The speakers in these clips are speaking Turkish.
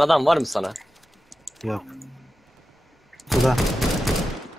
adam var mı sana? Yok. Suda.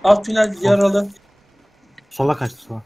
Alt tünel yaralı. Sola kaçtı sola.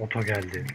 Oto geldi.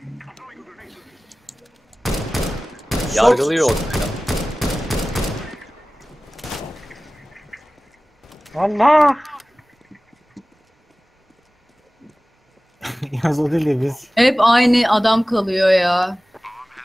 Yargılıyor. Allah! Yalnız o değil de biz. Hep aynı adam kalıyor ya.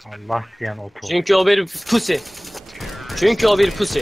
Allah diyen oto. Çünkü o bir pussy. Çünkü o bir pussy.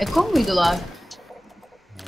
Eko muydular?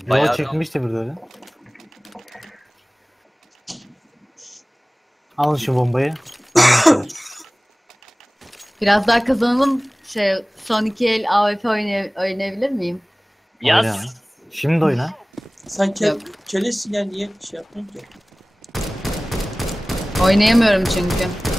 Bayağı- çekmişti bir de öyle. Alın şu bombayı. Biraz daha kazanalım. Şey, son iki el AWP oynay oynayabilir miyim? Oyna. Yaz. Şimdi oyna. Sen ke Yok. kelesin ya niye şey yapmıyorsun ki? Oynayamıyorum çünkü.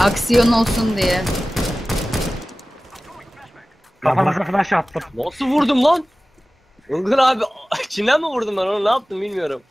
Aksiyon olsun diye. Kafanıza flash attım. Nasıl vurdum lan? Ilgın abi içinden mi vurdum ben onu ne yaptım bilmiyorum.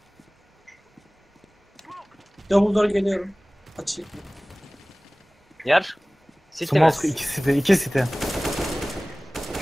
Double door geliyorum. Açık. Yer. Mi? Smoke iki site. iki site.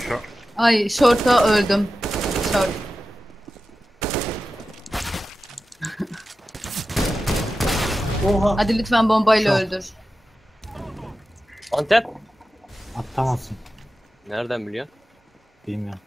Şu Ay short'a öldüm. Short. Oha. Hadi lütfen bombayla Short. öldür. Antep. Atamazsın. Nereden biliyorsun? Bilmiyorum.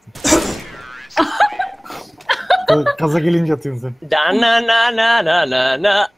Kaza gelince atıyorsun sen. Da na na na na na na.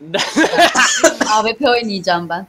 AWP oynayacağım ben.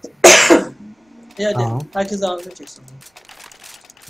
E hadi. Tamam. Herkes ağzına çeksin.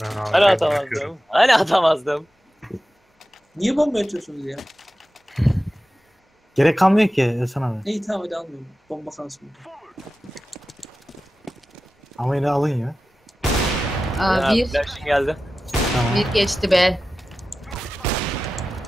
ben Hani atamazdım. Hani atamazdım. Niye bomba atıyorsunuz ya? Gerek kalmıyor ki Hasan abi. İyi tamam hadi almıyorum. Bomba kalsın. Ama yine alın ya. Aa, Ya, bir, flash'ın geldi. Tamam. bir geçti be.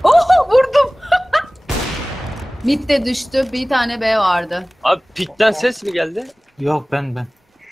Oho vurdum. Mid de düştü. Bir tane B vardı. Abi pitten ses mi geldi? Yok ben ben.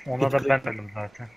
Ona da ben dedim zaten.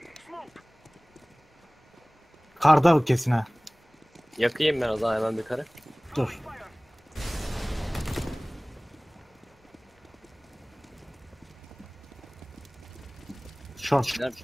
Karda kesin ha. Yakayım ben o zaman hemen bir kare. Dur. Short. Nerede?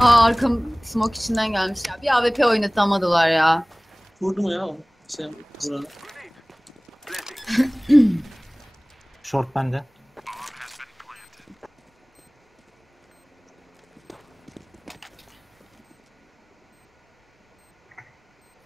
Aa arkam smoke içinden gelmiş ya. Bir AWP oynatamadılar ya. Vurdu mu ya o? Sen buranı. Short bende.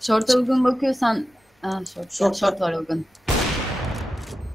Short'a uygun bakıyorsan... Aa, short, Short short, var uygun.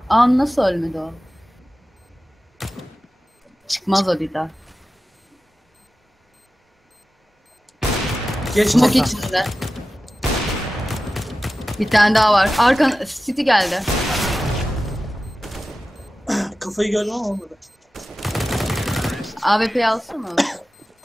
Aa nasıl ölmedi o? Çıkmaz o bir daha. Geç Smoke içinde. Bir tane daha var. Arkan City geldi. Kafayı gördüm ama olmadı. AWP'yi alsana.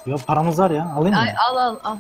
Yok paramız var ya. Alayım mı? Ay, al al al.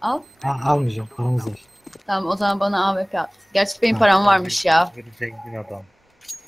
Al. Ha, almayacağım. Paramız var. Tamam o zaman bana AWP at. Gerçi benim param varmış ya. Bir zengin adam.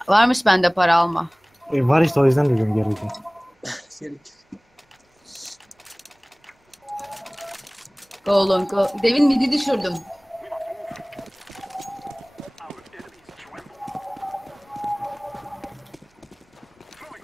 Varmış bende para alma. E, var işte o yüzden dedim gerek. Gerek. Go long go. Devin midi düşürdüm.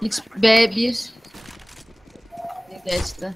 Hiç B1 bir geçti.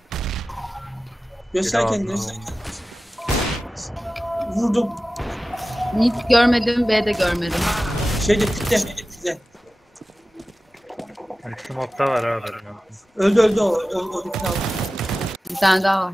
Göster kendini. Vurdum. Mid görmedim, B de görmedim. Şeyde pitte. Pitte. Hani smoke'ta var abi. Öldü öldü o. O, o dipini aldı. Bir tane daha var.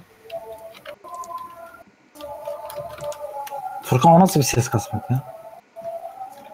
Furkan o nasıl bir ses kasmak ya?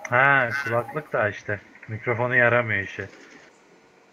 Ha kulaklık da işte. Mikrofonu yaramıyor işe.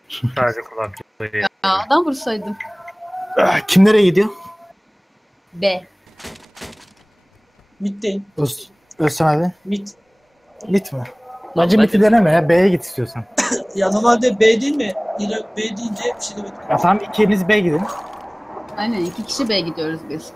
Sadece kulaklığı Ya adam vursaydım. Ah, Kim nereye gidiyor? B. Middeyim. Öz, Özcan abi. Mid. Git mi? Bence ben miti deneme ya. B'ye git istiyorsan. Ya normalde B değil mi? Yine B deyince bir şey demedim. Ya tamam ikiniz B gidin. Aynen iki kişi B gidiyoruz biz.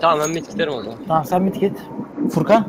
Tamam ben mid giderim o zaman. Tamam sen miti git. Furkan.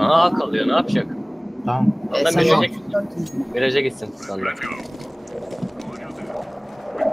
Aa kalıyor ne yapacak? Tamam. Ondan E, sen viraja, viraja gitsin senden.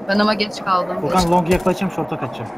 Ben ama geç kaldım. Furkan long yaklaşacağım short'a kaçacağım.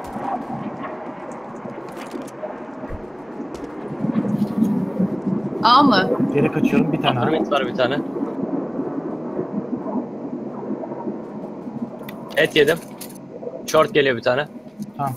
A mı? Geri kaçıyorum bir tane. Upper mid var bir tane. Et yedim. Short geliyor bir tane. Tamam.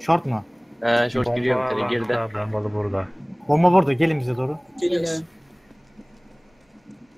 Short mu? Ee, short Bomba giriyor bir tane girdi. daha Bombalı burada. Bomba burada gelin bize doğru. Geliyoruz. Geliyorum.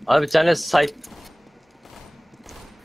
Abi bir tane site.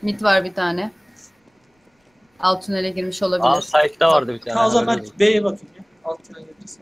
Mid var bir tane. Alt tünele girmiş Aa olabilir. site'da vardı bir tane. Ha, o zaman B'ye bakayım ya. Altına geliriz.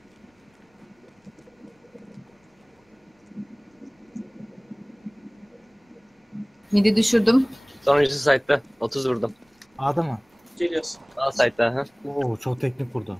Mid'i düşürdüm. Sonuncusu site'da. 30 vurdum. A'da mı? Geliyoruz. Aa site'da. Ha. Oo çok teknik burada.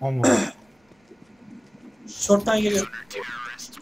10 vurdu. Short'tan geliyor.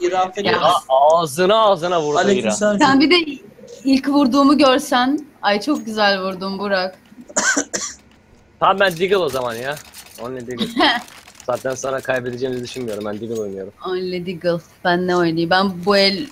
İrafet Ya. Aa, ağzına ağzına vurdu İra. Aleykümselam. Sen bir de ilk vurduğumu görsen. Ay çok güzel vurdun Burak. Tamam ben Deagle o zaman ya. Only Deagle. Zaten sonra kaybedeceğimizi düşünmüyorum. Ben Deagle oynuyorum. Only Deagle. Ben ne oynayayım? Ben bu el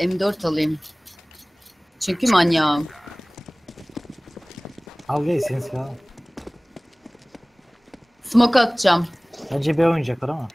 M4 alayım. Çünkü manyağım. Al gel senin silahı. Smoke atacağım. Bence B oynayacaklar ama.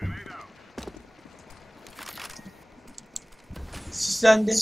Sislendi.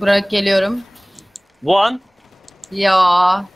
Burak geliyorum. One. Ya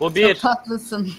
Bu bir. çok tatlısın.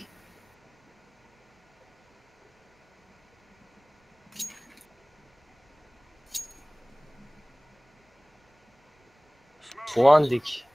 One dik.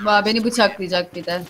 Va beni bıçaklayacak bir de.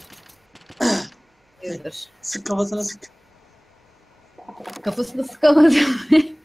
Hayırdır. Sık kafasına sık. Kafasını sıkamadım.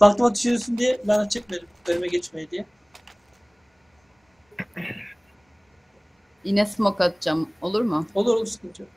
Baktım atışıyorsun diye ben açık verim. Önüme geçmeye diye. Yine smoke atacağım. Olur mu? Olur olur sıkıntı yok.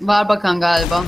Var bakan galiba.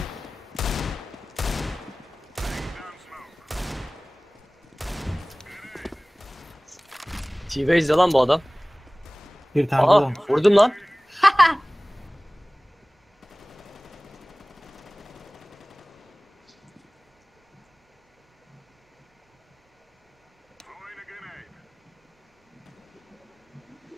T-Base'de lan bu adam. Bir tane Aha vurdum. vurdum lan.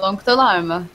Long'talar mı?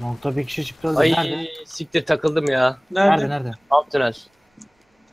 Nokta bir kişi çıktı. Ay Nerede? siktir takıldım ya. Nerede? Nerede nerede? Alt tünel.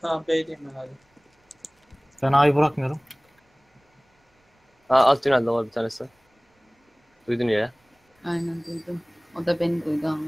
Tamam B'deyim ben hadi. Ben A'yı bırakmıyorum. Ha alt tünelde var bir tanesi. Duydun ya. Aynen duydum. O da beni duydu ama.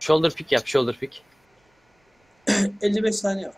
Shoulder pick yap shoulder pick. 55 saniye var.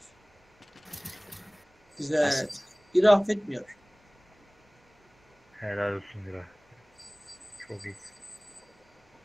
Güzel. Biri affetmiyor. Helal olsun Mira. Çok iyi.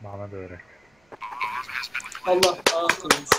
Bana da öğret. Allah ağır kılmış.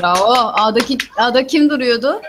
Bravo. A'daki, A'da kim duruyordu?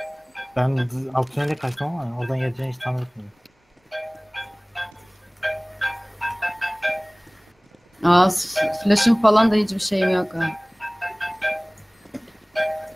Ben d- alt tünele kaçtım ama oradan geleceğini hiç tahmin etmedim. Aa, flash'ım falan da hiçbir şeyim yok ha.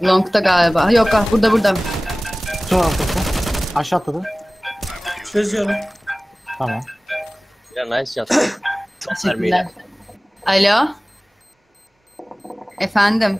Long'da galiba. Yok ha burada burada. Şu arkası. Aşağı atladı. Çözüyorum. Tamam. Ya nice mermiyle. Teşekkürler. Alo. Efendim.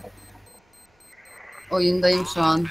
Oyundayım şu an.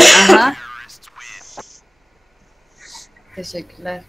Aha. Teşekkürler.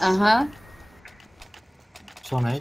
Aha. Son el.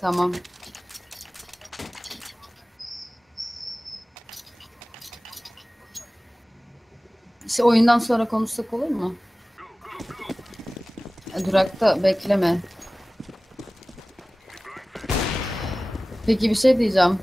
Tamam. İşte oyundan sonra konuşsak olur mu? Durakta bekleme. Peki bir şey diyeceğim.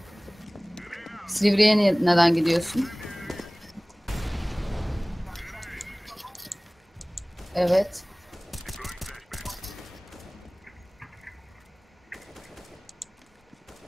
Silivri'ye niye- neden gidiyorsun? Evet.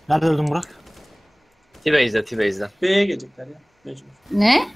Nerede öldün Burak? T-Base'de T-Base'de. B'ye gelecekler ya. Mecbur. Ne?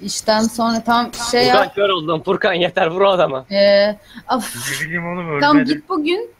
İşten sonra tam şey Furkan yap. kör oldum. Furkan yeter vur o adamı. Ee, of, Ne bileyim oğlum ölmedi. tam git bugün.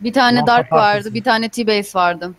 Bir tane Dark kaparsın. vardı, bir tane T-Base vardı.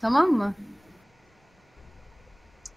Tamam mı?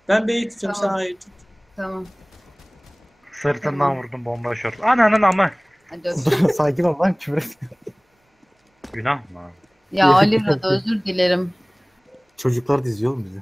Ben B'yi tutuyorum sen Tamam. A'yı tut. Tamam. Sırtından vurdum bomba şort. Ananın ama. Hadi öptüm. Sakin ol lan küfür et. Günah mı ya Ali Rıza özür dilerim. Çocuklar diziyor oğlum bizi.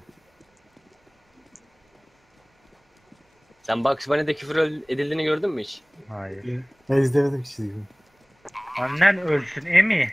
Sen Bugs Bunny'de küfür edildiğini gördün mü hiç? Hayır. Ben izlemedim çizgi. Annen ölsün Emi.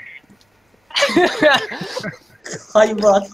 Hayvan.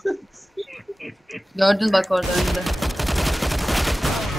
Gördün bak orada önünde.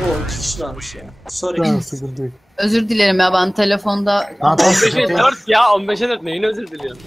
Oo iki kişi varmış ya. Sorry. Tamam sıkıntı yok. Özür dilerim ya ben telefonda sıkıntı 15'e yok. 4 ya 15'e 4 neyini özür diliyorsun?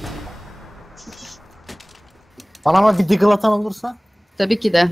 Bana ama bir deagle atan olursa. tabii ki de.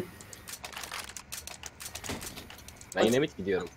Ben yine mid gidiyorum.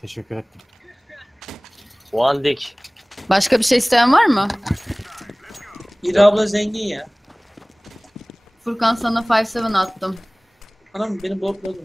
Teşekkür ettim. One dick. Başka bir şey isteyen var mı? İra abla zengin ya. Furkan sana 5-7 attım. Anam beni blokladın.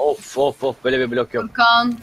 Of of of böyle bir blok yok. Furkan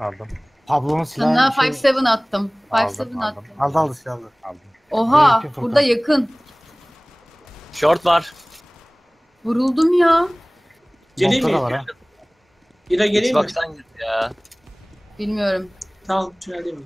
Aldım. Pablo'nun sana silahı. Şey... 5-7 attım. 5-7 Aldım, attım. aldım. Aldı aldı silahı aldı. Aldım. Oha Yakın Furkan. burada yakın. Short var. Vuruldum ya. Geleyim Nokta mi? var ha. İra geleyim mi? Xbox'tan git ya. Bilmiyorum. Tamam tüneldeyim?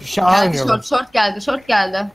Bir şey Geldi aynı short, short geldi, short geldi.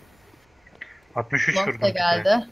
63 Long vurdum. da geldi.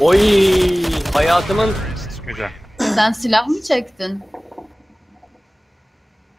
Oy hayatımın Güzel. Sen silah mı çektin?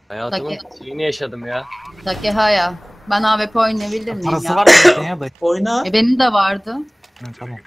hayatımın şeyini yaşadım ya. Takehaya. Ben AWP oynayabilir miyim Parası ya? var mı ya? Oyna. E, benim de vardı. Hı, tamam.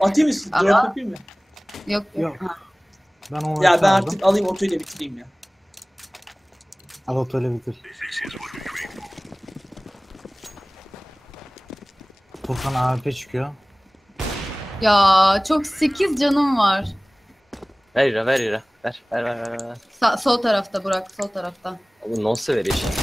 Atayım mı? Ama- Drop yapayım mı? Yok yok. Yok. Ben onu Ya ben aldım. artık alayım otoyla bitireyim ya. Otele bitir. Furkan AWP çıkıyor. Ya çok 8 canım var. Ver İra ver İra. Ver ver ver ver. ver. Sa- sol tarafta Burak, sol tarafta. Oğlum nasıl veriyor şimdi?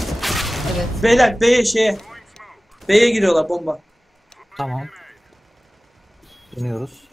Evet. Beyler B'ye şeye. B'ye giriyorlar bomba. Tamam. Dönüyoruz.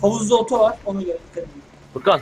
Havuzda oto var. Ona göre dikkat edin. Furkan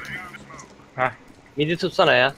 Hah. Midi tutsana ya.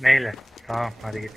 Neyle? Tamam hadi git.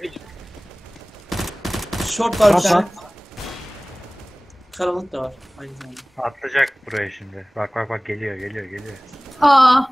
Short var bir tane. Karanlık da var. Aynı zamanda. Atlayacak buraya şimdi. Bak bak bak geliyor geliyor geliyor. Aa!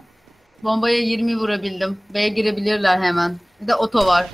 Bombaya 20 vurabildim. B'ye girebilirler hemen. Bir de oto var.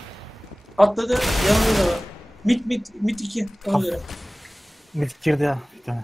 Atladı. Yanında da var. Mit mit mit 2. Ona göre. Mid girdi ya bir tane.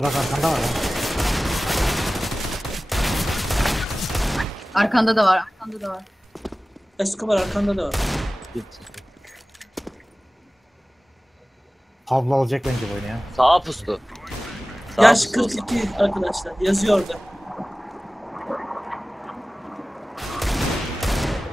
Bırak arkanda var ya. Arkanda da var, arkanda da var. Escobar arkanda da var. Git. Pablo alacak bence bu oyunu ya. Sağa pustu. Sağa Yaş pustu. 42 arkadaşlar. Yazıyor orada.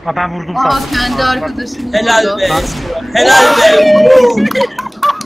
Ha ben vurdum Aa sandım. kendi arkadaşını Helal vurdu. be Escobar. Helal be.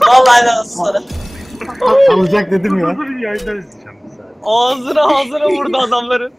Vallahi helal olsun sana. alacak dedim ya. Bunu yayında izleyeceğim bu sefer. Ağzına ağzına vurdu adamları.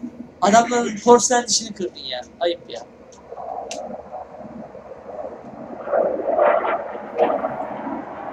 Adamların porselen dişini kırdın ya. Ayıp ya.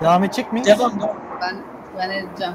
Devam edecek miyiz? Devam devam. Ben ben edeceğim.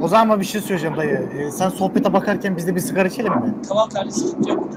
O zaman ama bir şey söyleyeceğim dayı. Ee, sen sohbete bakarken biz de bir sigara içelim mi? Tamam kardeşim sıkıntı yok.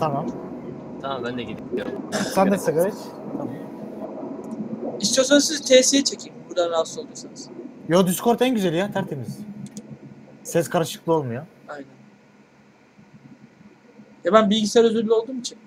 Tamam. Tamam ben de gidiyorum. Sen de sigara iç. Tamam. İstiyorsanız siz TS'ye çekeyim. Buradan rahatsız oluyorsanız. Yo Discord en güzeli ya tertemiz. Ses karışıklığı olmuyor. Aynen. Ya ben bilgisayar özürlü olduğum için.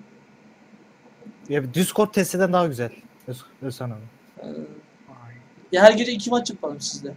Ya Discord testeden daha güzel. Öz, Özhan abi. Ay. ya her gece iki maç yapalım sizle.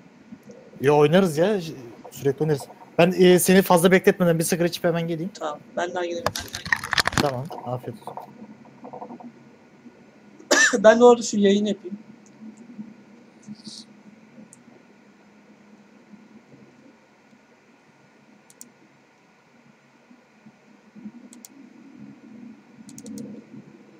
Ya oynarız ya. Sürekli oynarız. Ben e, seni fazla bekletmeden bir sigara içip hemen geleyim. Tamam. Ben daha gidelim. Tamam. Afiyet olsun. ben de orada şu yayını yapayım.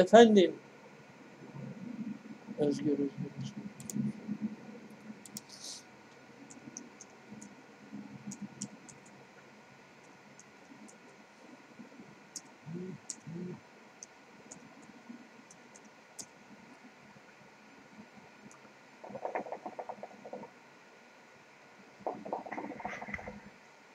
Efendim. Özgür, özgür,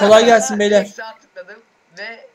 Kolay gelsin beyler. Tıkladım ve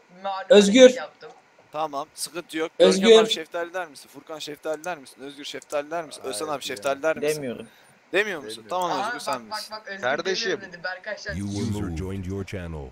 Özgür. yaptım. Tamam sıkıntı yok. Özgür. Özgür. abi şeftali der misin? Furkan şeftali der misin? Özgür şeftali der misin? Özcan abi şeftali der misin? Demiyorum. Demiyor musun? Tamam Aa, Özgür sen bak misin? bak Özgür Kardeşim. demiyorum dedi. Berkay You user joined your channel.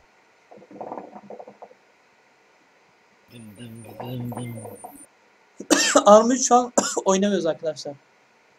Armut şu an oynamıyoruz arkadaşlar.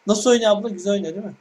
Nasıl oynuyor abla? Güzel oynuyor değil mi?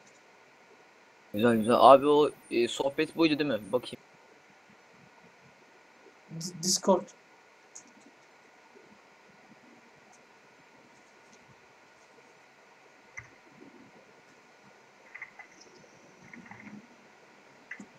Güzel güzel. Abi o e, sohbet buydu değil mi? Bakayım. Di- Discord.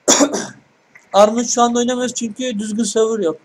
Armut şu anda oynamıyoruz çünkü düzgün server yok.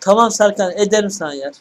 Tamam Serkan ederim sana yer.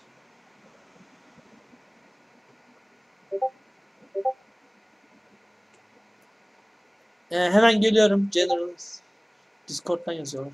Ee, hemen geliyorum General. Discord'dan yazıyorlar.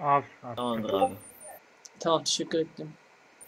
Al. al. Tamamdır abi. Tamam teşekkür ettim.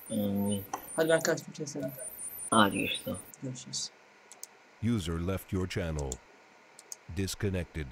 Hmm, Hadi ben kaçtım keselim. hadi görüşürüz. Görüşürüz. User left your channel. Disconnected.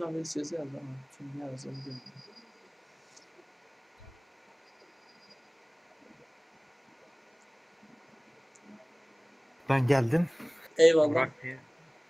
Ben bir sözü yazdım ama şimdi ne yazdığını bilmiyorum. Ben geldim. Eyvallah. Burak niye,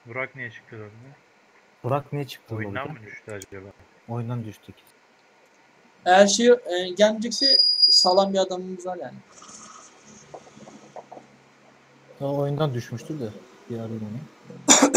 Burak niye çıktı orada? Burak niye çıktı? Oyundan orada? mı düştü acaba? Oyundan düştük. Eğer şey e, gelmeyecekse sağlam bir adamımız var yani. O oyundan düşmüştür de. Bir arayayım onu.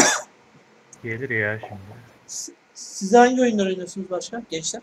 Gelir ya şimdi. S- Siz hangi oyunlar oynuyorsunuz başka gençler?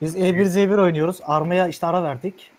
Biz E1 Z1 oynuyoruz. Armaya işte ara verdik.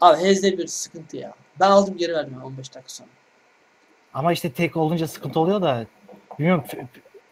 Abi Hezde bir sıkıntı ya. Ben aldım geri verdim 15 dakika sonra. Ama işte tek olunca sıkıntı oluyor da. Bilmiyorum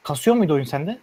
kasıyor muydu oyun sende?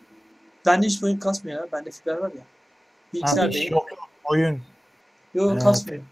Bende hiç oyun kasmıyor ya. Bende fiber var ya. Bilgisayar değil. yok. Oyun. Yok Evet. kasmıyor.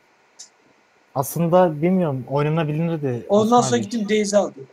Aslında bilmiyorum oynanabilirdi. Ondan Osman sonra abi. gittim Daisy aldım.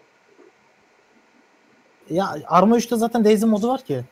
Ya Arma 3'te zaten Daisy modu var ki.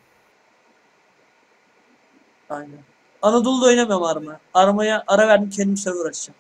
Aynen. Anadolu'da oynamıyorum Arma. Arma'ya ara verdim kendim server açacağım.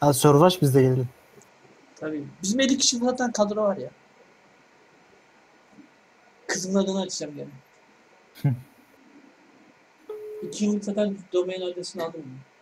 Ha Survaş bizde gelir. Tabii. Bizim 50 kişi zaten kadro var ya. Kızımın adını açacağım gene. İki yıllık zaten domain adresini aldım. ben.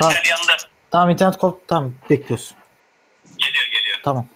Tamam. Tamam internet kop tamam bekliyorsun. Geliyor geliyor. Tamam.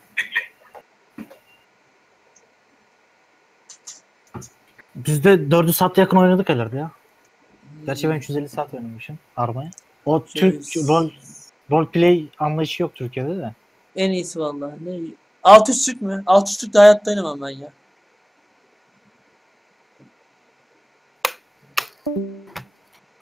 Biz de 4 saat yakın oynadık herhalde ya. Gerçi ben 350 saat oynamışım Arma'ya. O Türk Şey- rol rol play anlayışı yok Türkiye'de de. En iyisi vallahi. Ne? Alt üst Türk mü? Alt üst Türk de hayatta oynamam ben ya.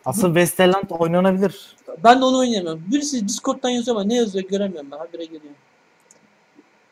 Asıl Westerland oynanabilir. Ben de onu oynayamıyorum. Birisi Discord'dan yazıyor ama ne yazıyor göremiyorum ben. Habire geliyor.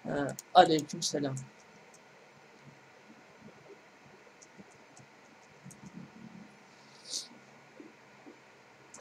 Ha, aleyküm selam.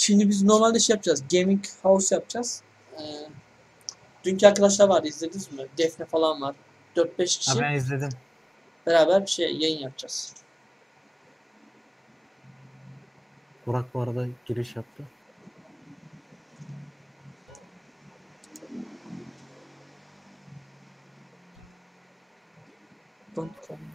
Şimdi biz normalde şey yapacağız. Gaming house yapacağız. Ee, dünkü arkadaşlar var izlediniz mi? Defne falan var. 4-5 kişi Ha, ben izledim. beraber bir şey yayın yapacağız. Burak bu arada giriş yaptı.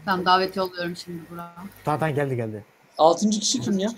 Tamam davet yolluyorum şimdi Burak'a. Zaten geldi geldi. Altıncı kişi kim ya?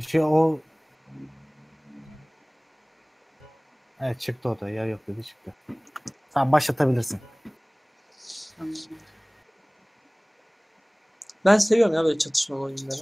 Şey o Evet çıktı o da. Yer yok dedi çıktı. Tamam başlatabilirsin. Ben seviyorum ya böyle çatışmalı oyunları.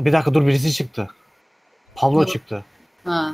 Bir dakika dur birisi çıktı. Pablo Yok. çıktı. Ha.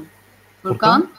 Furkan? Furkan?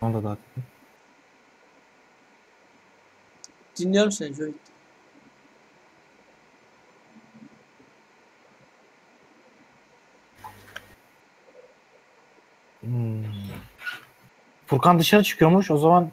Onu da dağıttım. Dinliyorum seni Joey. Hmm. Furkan dışarı çıkıyormuş. O zaman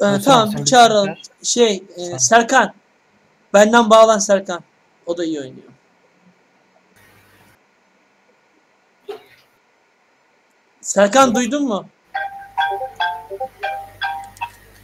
Ee, Özcan tamam bir çağıralım. Şey e, Ha. Serkan. Benden bağlan Serkan. O da iyi oynuyor. Serkan duydun mu?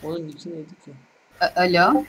Onun nicki neydi ki? A- Alo.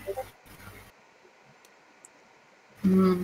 Hmm.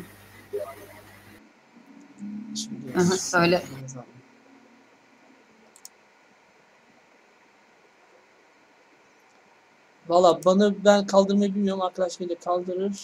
Şimdi Aha, söyle. Valla bana ben kaldırmayı bilmiyorum. Arkadaş beni kaldırır.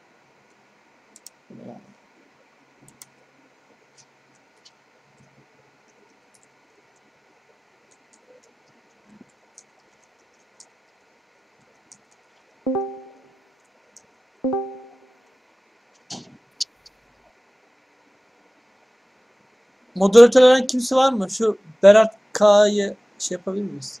Moderatörlerden kimse var mı? Şu Berat K'yı şey yapabilir miyiz?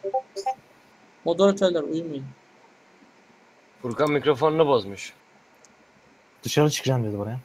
Moderatörler uyumayın. Furkan mikrofonunu bozmuş. Dışarı çıkacağım dedi buraya.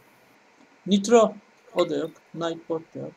Nitro o da yok. Nightbot da yok.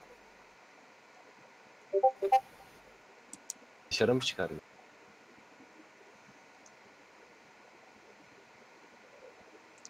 Dışarı mı çıkarıyor?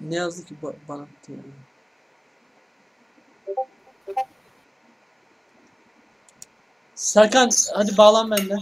Ne yazdı ki ba- bana diye. Serkan hadi bağlan benimle.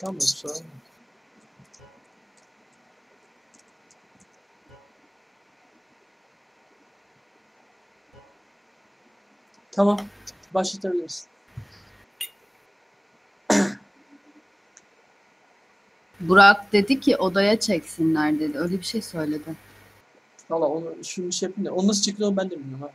Sonra mı? Tamam. Başlatabiliriz. Burak dedi ki odaya çeksinler dedi. Öyle bir şey söyledi. Valla onu şu bir şey yapayım da. O nasıl çıkıyor ben de bilmiyorum ha.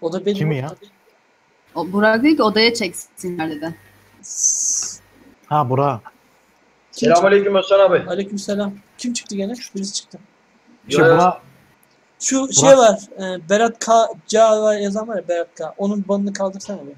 O da benim. Kimi ya? O, Burak dedi ki odaya çeksinler dedi. Ha Burak. Selamünaleyküm Özcan abi. Aleykümselam. Kim çıktı gene? Birisi çıktı. Şey Burak Şu şey var. E, Berat K. Ca var yazan var ya Berat K. Onun banını kaldırsana be.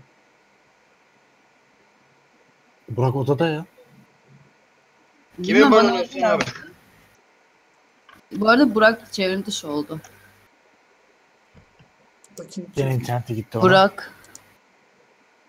Burak odada ya. Kimin Bilmem, bana abi? Bu arada Burak çevrim dışı oldu. Bakayım. Gene internete gitti ona. Burak.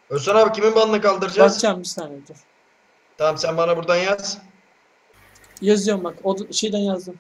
Özcan abi kimin bandını kaldıracağız? Bakacağım bir saniye dur. Tamam sen bana buradan yaz. Yazıyorum bak. O şeyden yazdım.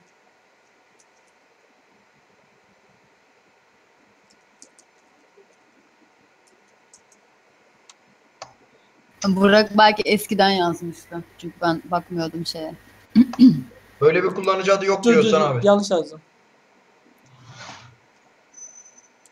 Burak belki eskiden yazmıştı. Çünkü ben bakmıyordum şeye. Böyle bir kullanıcı adı yok Dur diyor dur, Özcan dur. abi. Yanlış yazdım.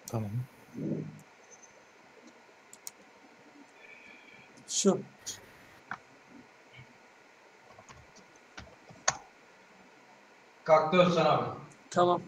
Tamam. Şu. Kalktı Özcan abi. Tamam.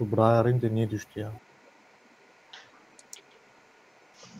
Burak'ı arayayım da niye düştü ya.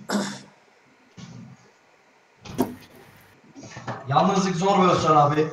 Yalnızlık zor be Özcan abi.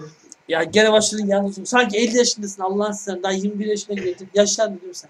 Ya gene başladın yalnız. Sanki 50 yaşındasın Allah'ın sen. Daha 21 yaşına girdin. Yaşlandın değil mi sen?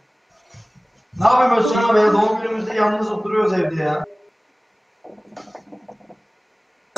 Ne yapayım Özcan abi ya? Doğum günümüzde yalnız oturuyoruz evde ya.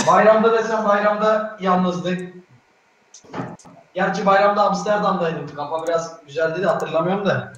Bayramda desem bayramda yalnızdık. Gerçi bayramda Amsterdam'daydım. Kafa biraz güzeldi de hatırlamıyorum da.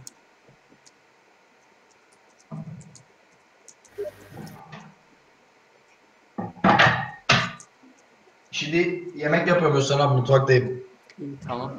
Şimdi yemek yapıyorum Özcan abi mutfaktayım. İyi, tamam.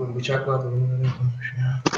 Ne bıçak vardı bunu nereye koymuşum ya.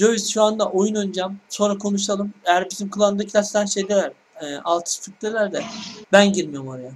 Joyce şu anda oyun oynayacağım. Sonra konuşalım. Eğer bizim klandakiler sen şeydeler. E, alt üstlükteler de ben girmiyorum oraya.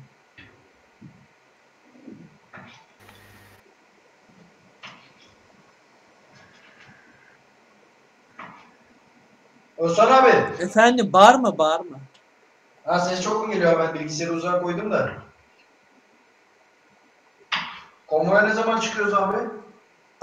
Özcan abi. Efendim bağırma bağırma. Ha ses çok mu geliyor? Ben bilgisayarı uzağa koydum da. Konvoya ne zaman çıkıyoruz abi?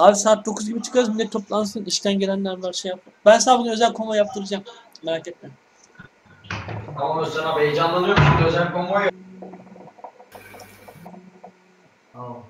Abi saat 9 gibi çıkarız millet toplansın. İşten gelenler var şey yap. Ben sana bugün özel koma yaptıracağım. Merak etme. Tamam Özcan abi heyecanlanıyorum şimdi özel konvoy. Tamam.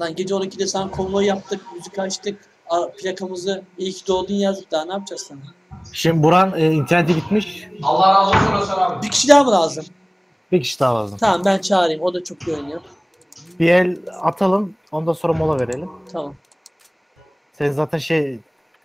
Lan gece 12'de sana konvoy yaptık, müzik açtık. Plakamızı iyi ki doğdun yazdık daha ne yapacağız sana? Şimdi Buran e, interneti gitmiş. Allah razı olsun Özcan abi. Bir kişi daha mı lazım? Bir kişi daha lazım. Tamam ben çağırayım. O da çok iyi oynuyor. Bir el atalım. Ondan sonra mola verelim. Tamam. Sen zaten şey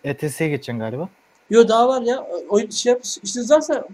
ETS'ye geçeceksin galiba. Yo daha var ya. Oyun şey yap, işiniz varsa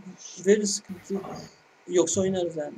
veririz sıkıntı. yok. Yoksa oynarız yani.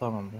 Tamam be.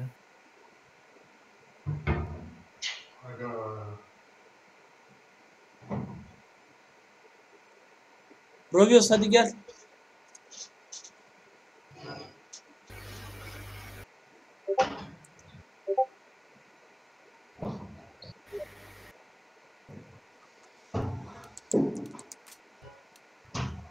Brovios hadi gel.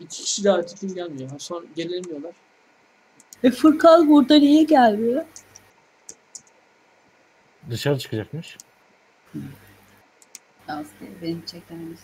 İki kişi daha tikim gelmiyor. Ha, Sonra gelemiyorlar. E Furkan burada niye gelmiyor? Dışarı çıkacakmış. Değil, beni çekememiş.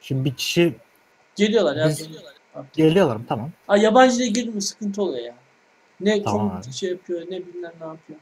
Şimdi bir kişi Geliyorlar ya. Biz- geliyorlar. geliyorlar mı? Tamam. Ay yabancı dil girdi mi sıkıntı oluyor ya. Ne Tamam komut abi. şey yapıyor ne bilmem ne yapıyor.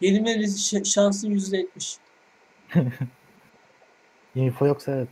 Yenilme risk şansın yüzde yetmiş. Info yoksa evet.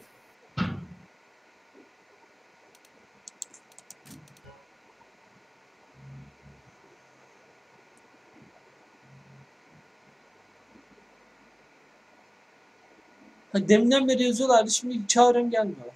Ha, deminden beri yazıyorlardı şimdi çağırıyorum gelmiyorlar.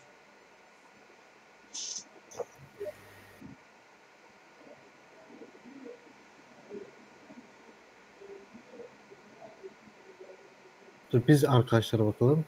Dur biz arkadaşlara bakalım.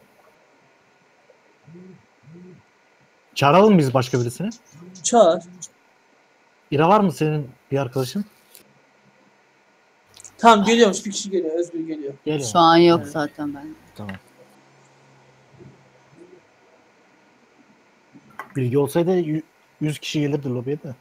Çağıralım biz başka birisini? Çağır. İra var mı senin bir arkadaşın? Tamam geliyormuş bir kişi geliyor Özgür geliyor. Geliyor. Şu an yok zaten ben. Tamam. Bilgi olsaydı yü- 100 kişi gelirdi lobiye de.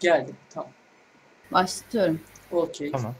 Geldi tamam. Başlatıyorum. Okey. Tamam.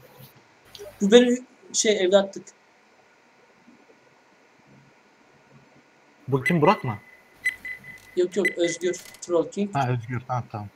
Bu benim şey evlatlık. Bu kim Burak mı? Yok yok Özgür Troll King. Ha Özgür. Tamam tamam.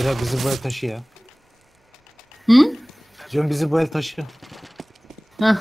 İra bizi bu el taşı ya. Hı? Diyorum bizi bu el taşı.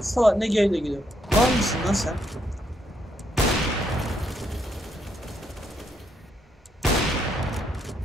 Salak ne geyle geliyor. Var mısın lan sen?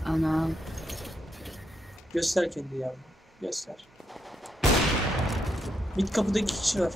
Anam. Göster kendini yavrum. Göster. Mid kapıda iki kişi var.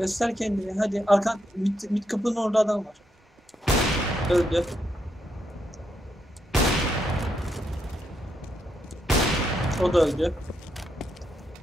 Göster kendini. Hadi arkan mid, mid kapının orada adam var. Öldü. O da öldü.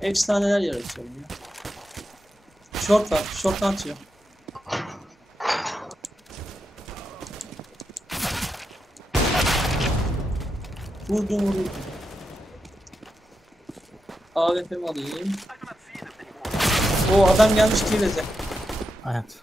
Efsaneler yaratıyorum ya. Short var. Short atıyor. Vurdum vurdum. AWP'mi alayım. O adam gelmiş Kivez'e. Evet.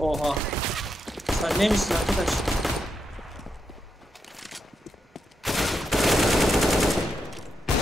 Oha. Sen neymişsin arkadaş?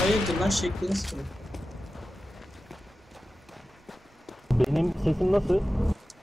Hayırdır lan şekliniz mi? Benim sesim nasıl?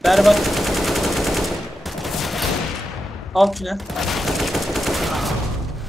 Berbat. Alt tünel.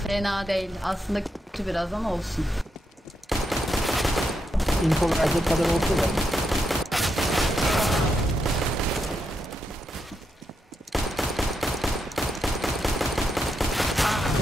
Fena değil. Aslında kötü biraz ama olsun. Info verecek kadar olsa da.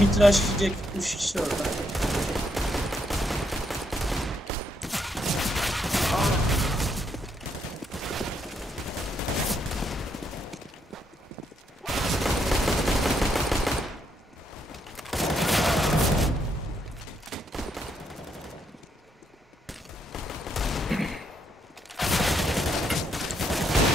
Mitraş yiyecek 3 kişi orada.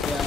Ya.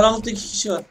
Karanlıkta iki kişi var.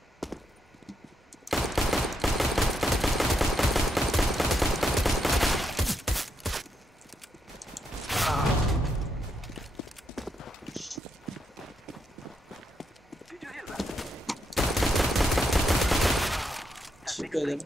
Teşekkür ederim.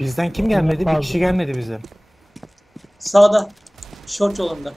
Bizden kim gelmedi? Bir kişi gelmedi bizden. Sağda. Short yolunda.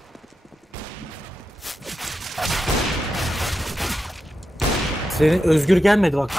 Senin Özgür gelmedi bak.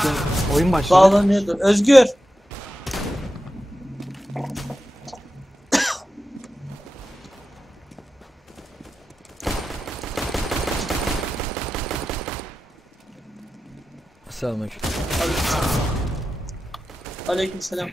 Oyun başladı. Bağlanıyordu. Özgür. Selamünaleyküm. Aleykümselam.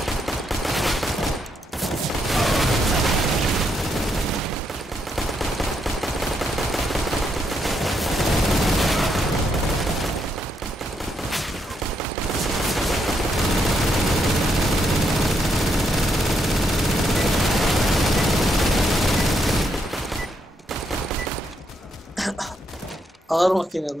Ağır makinalı.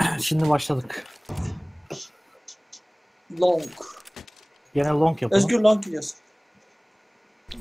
Şimdi başladık. Long. Yine long yapalım. Özgür long gidiyorsun.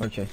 Okey.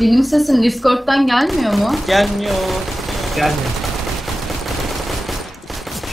Benim sesim Discord'dan gelmiyor mu? Gelmiyor. Gelmiyor.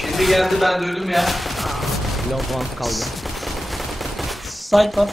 Şimdi geldi ben duydum ya. Long one kaldı. Site var.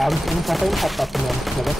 Abi senin kafayı patlattım yanlışlıkla bak.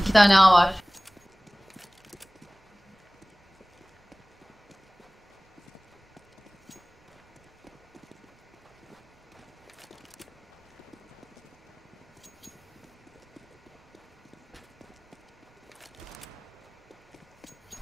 İki tane A var.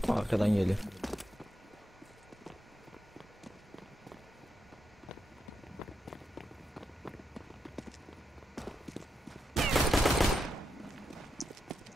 Arkadan geliyor.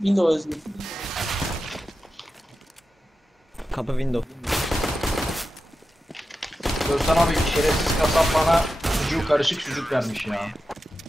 Windows Özgür. Kapı window. Görsen abi şerefsiz kasap bana sucuğu karışık sucuk vermiş ya.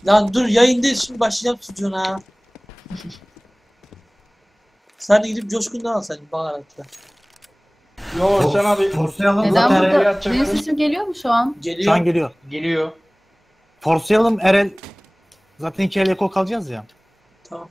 Lan dur yayındayız şimdi başlayacağım sucuğuna. Sen de gidip Coşkun'dan alsaydın baharatla. Yo sen abi Forsayalım Neden zaten Erel burada? Benim sesim geliyor mu şu an? Şu Geliyor. an geliyor. geliyor. Forsayalım Erel. Zaten iki el eko kalacağız ya. Tamam.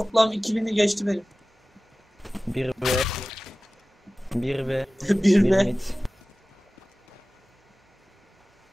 Toplam 2000'i geçti benim. 1 ve 1 ve 1 1 ve.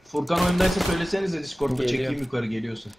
Furkan oyundaysa söylesenize Discord'da Geliyor. çekeyim yukarı geliyorsun.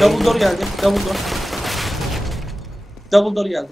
double door geldi. Double door. Double door geldi.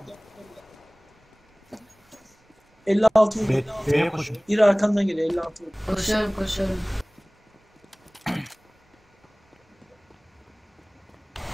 56 vurdu. B'ye koşun. Biri arkandan geliyor 56 vurdu. Koşuyorum koşuyorum.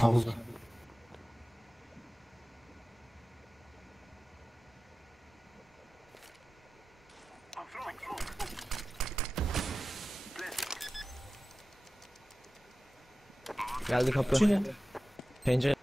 Havuzda. Geldi kapı. Pencere.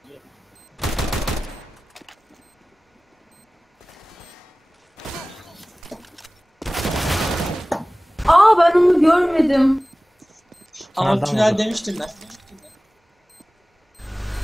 Aa ben onu görmedim. ama Nereden tünel demiştim ben.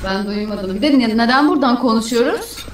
Ben duymadım. Bir de ne- neden buradan konuşuyoruz?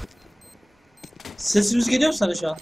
Sesimiz geliyor mu sana şu an?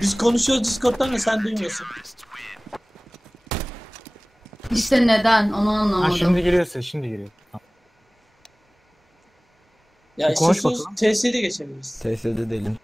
Biz konuşuyoruz Discord'dan da sen duymuyorsun. İşte neden onu Ha, anlamadım. şimdi geliyor ses şimdi. Tamam. Ya Bir konuş istiyorsanız bakalım. TS'de geçebiliriz. TS'de değilim.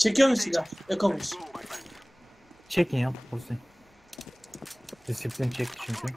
Çekiyor musun silah? Ekomuş. Çekin ya. Olsun. Disiplin çekti çünkü.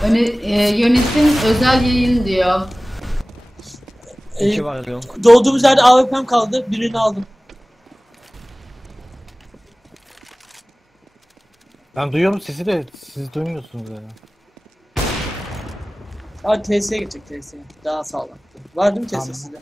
Öne, e, yönetim özel yayın diyor. Ee, var diyorum. doğduğumuz yerde AWP'm kaldı. Birini aldım. Ben duyuyorum sesi de siz duymuyorsunuz yani. Hadi TS'ye geçecek TS'ye. Daha sağlam. Var değil mi TS Tamam. sizde?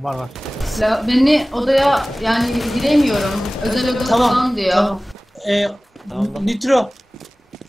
Var var. Silah- Beni odaya yani giremiyorum. Özel oda Tamam, falan diyor. tamam. Ee, Tamam. Nitro.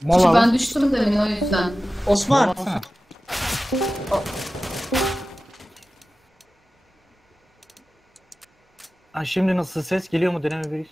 Çünkü ben düştüm demin o yüzden. Osman. Baksana. Ha, şimdi nasıl ses geliyor mu deneme bir.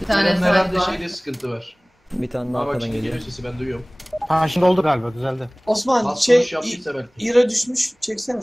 Bir tane Benim side herhalde var. şeyde sıkıntı var. Bir tane daha bak arkadan şimdi geliyor. geliyor sesi ben duyuyorum. Ha şimdi oldu galiba düzeldi. Osman Az şey konuş yaptıysa belki. İra düşmüş. Çeksene.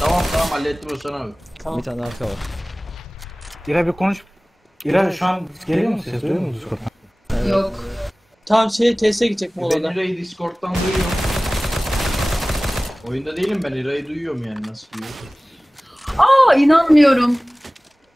Tamam tamam hallettim Özcan abi. Tamam. Bir tane arka var. İra bir konuş. İra şu an geliyor mu ses? Duyuyor musun Discord'dan? Yok. Tamam şey TS'ye gidecek Ben molada. İra'yı Discord'dan duyuyorum. Oyunda değilim ben İra'yı duyuyorum yani nasıl duyuyorsun? Aa inanmıyorum.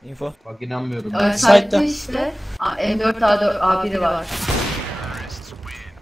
Info. Bak inanmıyorum. Ee, Site'da. İşte. Aa, M4 A4 A1'i var.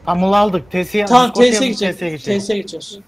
Ha mola aldık. TS'ye Tamam Discord'a TS'ye gidecek. TS'ye geçelim. TS'ye geçiyoruz.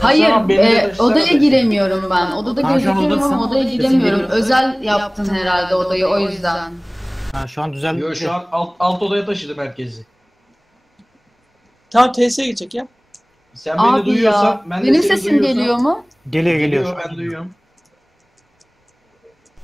Hayır, Tamam, beni de e, odaya giremiyorum ben. Odada Tamam, şu an gözüküyorum ama odaya giremiyorum. Özel yaptın herhalde odayı o yüzden. Ha şu an düzeldi. Yo şu an alt, alt odaya taşıdım herkesi. Tamam TS'ye gidecek ya. Sen beni Abi duyuyorsan ya. ben de Benim seni sesim duyuyorsam- geliyor mu? Geliyor geliyor. Geliyor ben duyuyorum.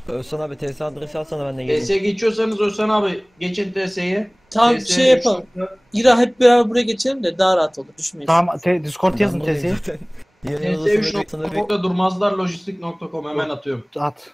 Özcan abi TS adresi alsana ben de geleyim. TS'ye geçiyorsanız Özcan abi geçin TS'ye. Tamam TS'ye şey yapalım. İra hep beraber buraya geçelim de daha rahat olur. Düşmeyiz. Tamam te, Discord yazın TS'ye. Yeni TS odasında 3 bir sana bir nokta durmazlar lojistik.com hemen atıyorum. At.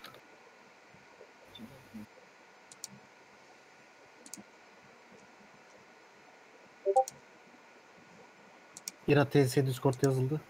İra TS Discord yazıldı.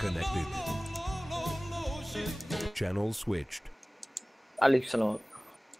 Connected. Channel switched. Aleykümselam abi.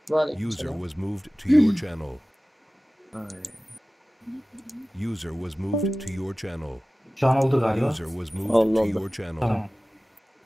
User was moved to your channel. User was moved to your channel. Şu an oldu galiba. User was moved Allah to Allah. your channel. Tamam.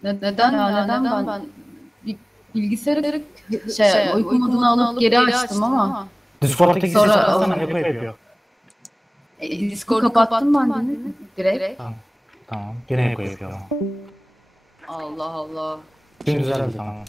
Ne- neden ya neden ben bir bilgisayarı şey, uyku moduna alıp geri açtım ama Discord'daki sesi Eko yapıyor. e, Discord'u kapattım ben demin direkt. Tamam. Gene Eko yapıyor ama. Allah Allah. Şimdi düzeldi tamam.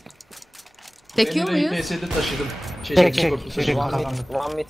Ben İra'yı muyuz? TS'de taşıdım. Şey, Çek Discord'da çek. taşıdım. Çek kazandık. One mid.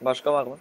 Başka var mı?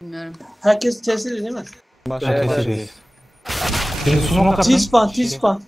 Bilmiyorum. Herkes TS'de değil mi? başka Evet, evet. Şimdi smoke atın. T-spawn, T-spawn.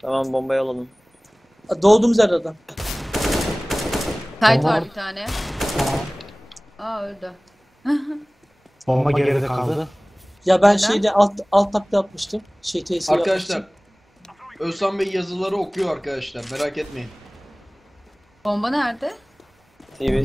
Tamam bombayı alalım. Doğduğumuz yerde adam. Tight Bomba var bir tane. Aa öldü. Bomba geride kaldı. Ya ben Neden? şeyde alt alt tapta yapmıştım. Şey TS'yi Arkadaşlar Özcan Bey yazıları okuyor arkadaşlar merak etmeyin. Bomba nerede? TV.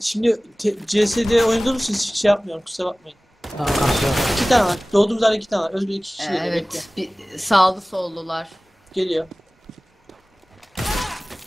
Şimdi te- CS'de oynadığım için hiç şey yapmıyorum kusura bakmayın. Tamam karşıya. İki tane var. Doğduğumuz yerde iki tane var. Özgür iki Ee, kişi geliyor. Bekle. evet. Bir, sağlı sollular. Geliyor.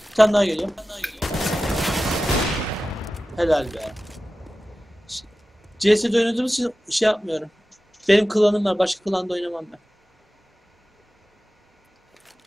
Bir tane daha geliyor. Helal be. CS'de oynadığımız için şey yapmıyorum. Benim klanım var. Başka klanda oynamam ben.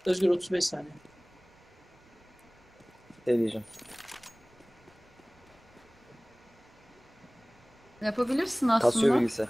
Özgür 35 saniye. Ne diyeceğim? Yapabilirsin Kasıyor aslında. bilgisayar.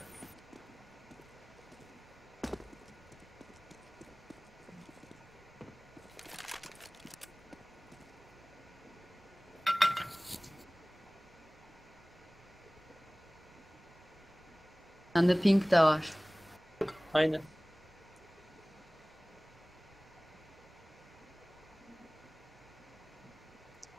Sende pink de var. Aynen.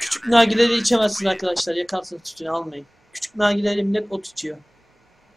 Küçük nargileleri içemezsiniz arkadaşlar. Yakarsınız tütünü almayın. Küçük nargileleri millet ot içiyor.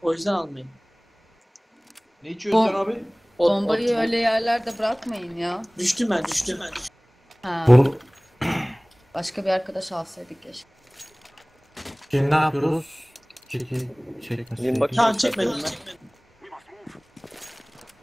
O yüzden almayın. Ne içiyorsun Bom- abi? Ot, Bombayı ot. öyle yerlerde bırakmayın ya. Düştüm ben düştüm. Ha, Bu başka bir arkadaş alsaydık keşke. şimdi ne yapıyoruz? Çeki çekmesi. Bir bak- Tamam çekmedim ben.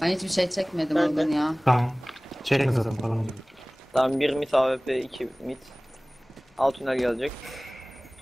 Ben hiçbir şey çekmedim Ben de. gün ya. Tamam. Çekme zaten falan. Tamam bir mit AWP, iki mit. Alt tünel gelecek.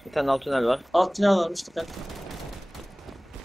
Bir tane alt tünel var. Alt tünel varmış dikkat.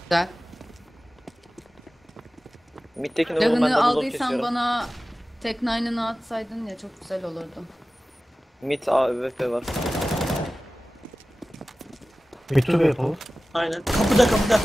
Güzel. Mid'dekini vurun ben Lahını double door aldıysan kesiyorum. bana tek nine'ını atsaydın ya çok güzel olurdu. Mid AWP var. Bir tur yapalım. Aynen. Kapıda kapıda.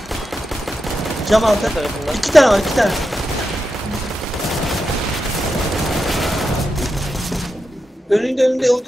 Cam altı. tarafından. İki tane var iki tane. Önünde önünde yok.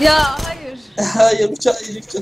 Ya hayır. Hayır bıçağı iyilik.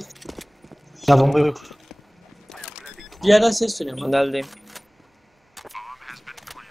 Ya bomba yok. Bir yerden ses dönüyor. Tüneldeyim.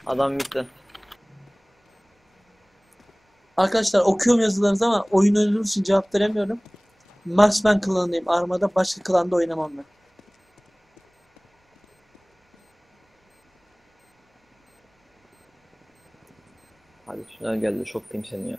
Adam midde. Arkadaşlar okuyorum yazılarınızı ama oyun oynadığım için cevap veremiyorum. Marksman klanındayım. Armada başka klanda oynamam ben. Hadi tünel geldi şoktayım seni ya.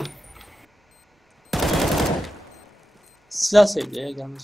Silah sevdi ya gelmiş.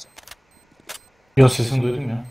Yok sesini duydum ya.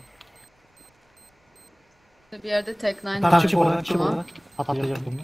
Bir yerde tek nine Tamam çık oradan çık oradan. Atlayacak bunu.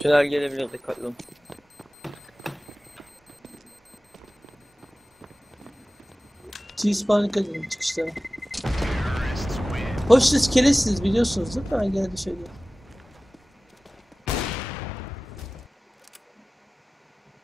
Tünel gelebilir dikkatli olun. Dikkat edin çıkışlara. Hoş siz kelesiniz biliyorsunuz değil mi? Ben gene de söylüyorum.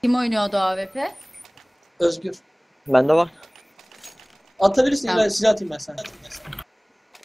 Kim oynuyordu AWP? Özgür. Bende var. Atabilirsin Tamam. ben silah atayım ben sana.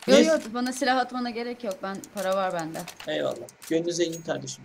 Yok yok bana silah atmana gerek yok. Ben para var bende. Eyvallah. Gönlü zengin kardeşim.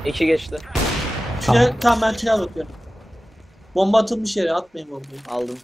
İki geçti. Tünel, tamam ben tünel bakıyorum. Bomba atılmış yere atmayın bombayı. Aldım.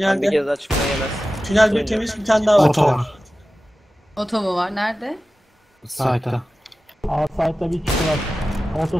Ben bir Tünelde. kez daha çıkmaya yemez. Tünel bir temiz bir tane daha var. Oto var. Oto mu var? Nerede? Site'da.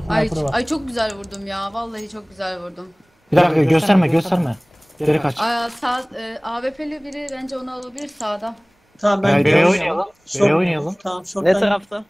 Ay, ay çok güzel vurdum ya. Vallahi çok güzel vurdum. Bir dakika gösterme gösterme. Geri kaç. Ay, sağ, e, AWP'li biri bence onu alabilir sağda. Tamam ben Ben B oynayalım. B Short- oynayalım. Tamam short'tan. Ne tarafta?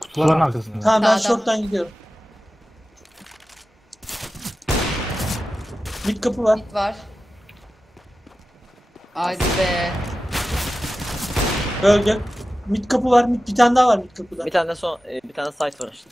Kutuların arkasında. Tamam ben Sağdan. short'tan gidiyorum. Mid kapı var. Mid var. Haydi be. Bölge. Mid kapı var. Mid bir tane daha var mid kapıda. Bir tane de son, e, bir tane site var işte.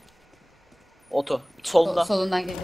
Oto. Sol, Solda. solundan geliyor.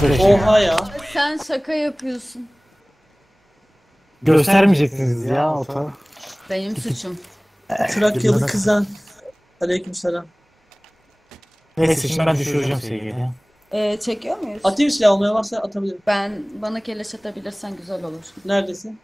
45. Oha ya. Sen şaka yapıyorsun. Göstermeyeceksiniz ya oto. Benim suçum. Trakyalı kızan. Aleykümselam. Neyse şimdi ben düşüreceğim sevgili. E, çekiyor muyuz? Atayım silah olmaya varsa atabilirim. Ben bana keleş atabilirsen güzel olur. Neredesin?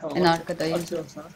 Tamam. En at- arkadayım. Atıyorum sana.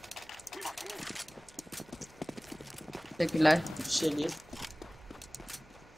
Teşekkürler. Bir şey değil.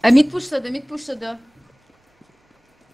E, mid pushladı, mid pushladı.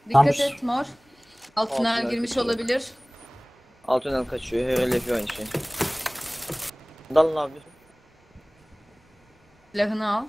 Dikkat Tamam. et mor. Alt tünel girmiş kaçıyor. olabilir. Alt kaçıyor. Her el yapıyor aynı şey. Dalın abi. Silahını al.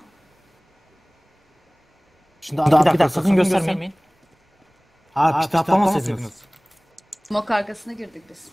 Şimdi dakika, bir dakika sakın göstermeyin. Ha pit atlamasaydınız. Smoke arkasına girdik biz.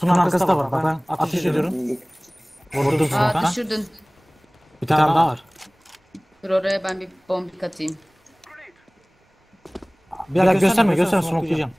Kutunun arkası da var. Bak ben ateş ediyorum. Vurdum Aa smoke'tan. düşürdün. Bir tane daha var. Dur oraya ben bir bombik atayım. Bir dakika gösterme gösterme smoke'layacağım.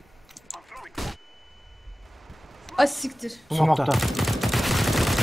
Ay siktir. Smoke'ta.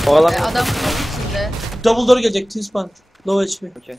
Oralar Ee, adam smoke içinde. Double door gelecek. T-spawn. Low HP. Okey.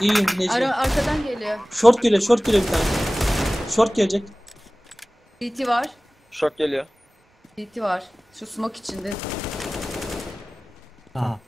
İyiyim Necmi. Ara, arkadan geliyor. Short geliyor. Short geliyor bir tane. Short gelecek. CT var. Şok geliyor. CT var. Şu smoke içinde. Ha.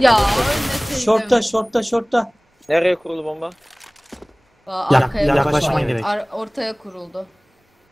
Ya ölmeseydim. Short'ta, short'ta, short'ta. Nereye kurulu bomba? Aa, arkaya yaklaşman kuruldu. gerek. Ar- ortaya kuruldu.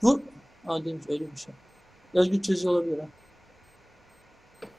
Vur. Aa değilmiş, öyleymiş ya. Özgür çözüyor olabilir ha.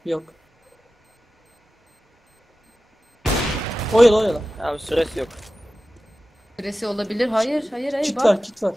Yok. Oyala oyala. Abi süresi yok. Süresi olabilir. Hayır, hayır, hayır. Kit bak. var, kit var.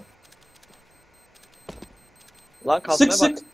Lan kalkmaya Sık bak. sık.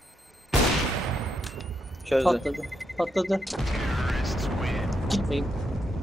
Çözdü. Patladı. Patladı. Gitmeyin.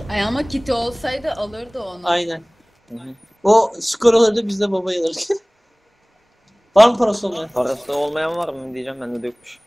Ay ama kiti olsaydı alırdı onu. Aynen. Hı hı. O skor alırdı biz de babayı alırdık. var mı parası olmayan? Parası olmayan var mı diyeceğim ben de yokmuş.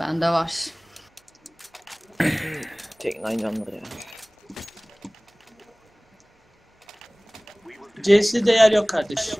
Bende var. Tek nine canları ya. CS'de değer yok kardeş.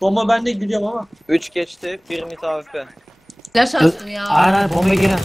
Bomba bende gülüyorum ama. 3 geçti, 1 mid AWP. Flash attım ya. Aynen aynen bombaya girin.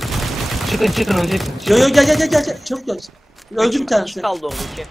Çıkın çıkın öleceksin. Yo yo gel gel gel gel. gel. Çabuk gel. Öldü bir tanesi. kaldı onun 2.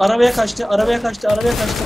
Arabaya kaçtı, arabaya kaçtı, arabaya kaçtı.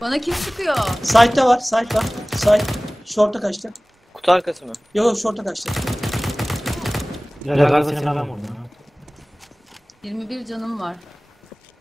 Bana kim sıkıyor? Side'da var, side var. Side. Short'a kaçtı. Kutu arkası mı? Yo yo short'a kaçtı. Gel seni ben vurdum. ya. 21 canım var.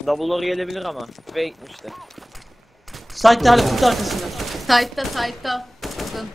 Double door gelebilir ama. Ve gitmişti. Side'da hala kutu arkasında. Side'da, side'da. Uzun.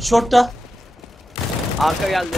Short'ta. Arka geldi.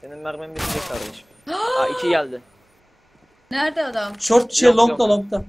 Senin mermin bitecek kardeşim. Aa 2 geldi. Nerede adam? Short şey Yok, long'da yok. long'da.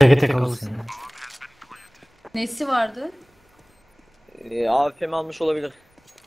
Tek tek alırsın. Nesi vardı? Ee, AWP'mi almış olabilir.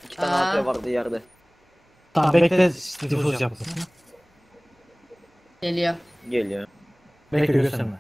2 tane Aa. AWP vardı yerde. Tamam bekle diffuse yapmasın. Geliyor. Geliyor. Bekle gösterme.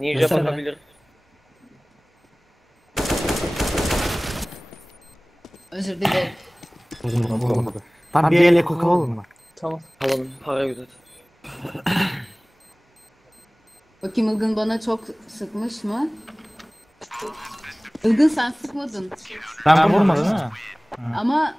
Ninja Mesela- bakabilir. Özür dilerim. Vurdum vurdum vurdum. Tamam bir elle koku alalım mı? Tamam. Alalım. Para güzel. Bakayım Ilgın bana çok sıkmış mı? Ilgın sen sıkmadın. Ben vurmadım ha. Ama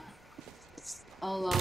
Allah Allah.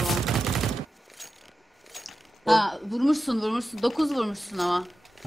Ha vurmuşsun vurmuşsun. 9 vurmuşsun ama.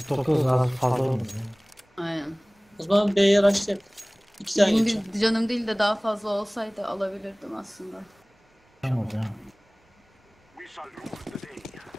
9 daha fazla olmadı. Aynen. O zaman B'ye rush'layalım. İki tane. 21 canım değil de daha fazla olsaydı alabilirdim aslında. Ne oldu ya?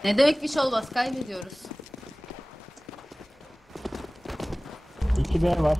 Ne demek bir şey olmaz kaybediyoruz. 2 B var.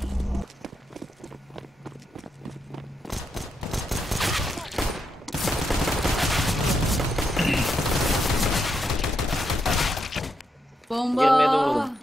Bomba. 27 vurdum.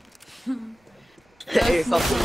Ey sattım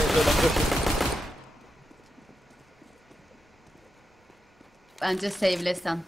Bence save'lesen.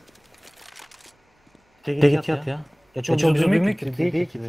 Tek git yat ya. Ya çok çok bilmiyor ki. Değil ki.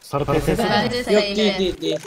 Sarı PSS? Bence Yok değil değil değil.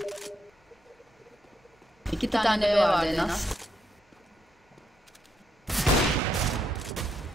İki tane B vardı en az.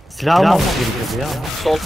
Silah almamak gerekiyordu ya. Sol.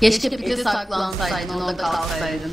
Keşke pike saklansaydın orada kalsaydın.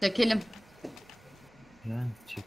Çekelim. Yani çek.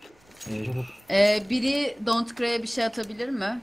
Mecbur. Ee, biri Don't Cry'e bir şey atabilir mi?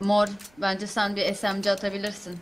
Mor, bence sen bir SMG atabilirsin.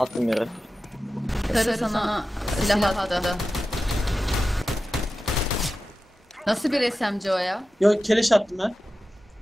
Attım yere. Karı sana silah attı. Nasıl bir SMG o ya? Yok keleş attım ben.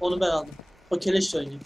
Onu ben aldım. O oynuyor.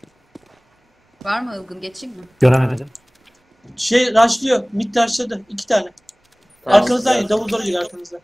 Var mı Ilgın geçeyim mi? Göremedim. Şey rushlıyor. Mid rushladı. İki tane. Tamam. Arkanızdan yiyin. Double door geliyor arkanızda.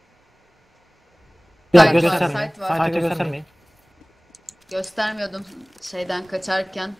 Bir Site dakika var, göstermeyin. site var. Göstermeyin. Göstermiyordum şeyden kaçarken.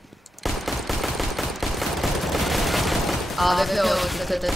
AWP o dikkat et.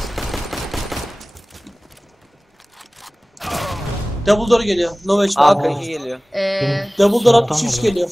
Double door geliyor. Low HP. Arka Arka. iki geliyor. Ee, Double door Sultan 63 vurdu. geliyor.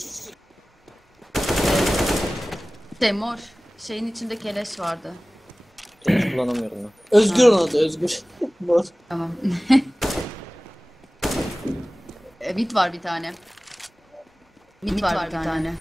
Şey mor. Şeyin içinde keleş vardı. Hiç kullanamıyorum ben. Özgür ona da Özgür. Mor. Tamam. E, Mid var bir tane. Mid, var, bir tane.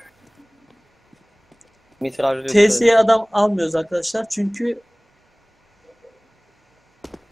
Mitrajlı TS'ye adam almıyoruz arkadaşlar çünkü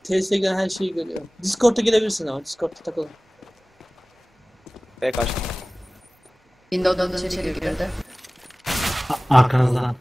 TS'ye gelen her şeyi görüyor. Discord'a gelebilirsin ama Discord'da takılın. B kaçtı. Windows'dan içeri girdi. Arkanızdan.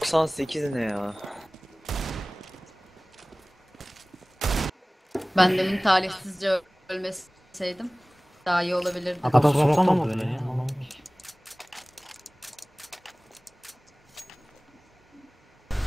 98 ne ya? Ben demin talihsizce ölmeseydim daha iyi olabilirdi. Adam smoke'tan mı böyle ya?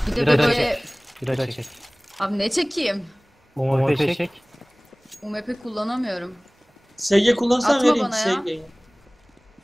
Bir de böyle Bir çek. abi ne çekeyim? UMP çek. UMP kullanamıyorum. SG kullanırsan Atma vereyim bana ya. SG'yi.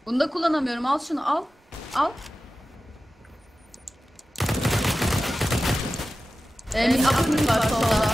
Bunu da kullanamıyorum. Al şunu al. Al. Emin upper mid var solda.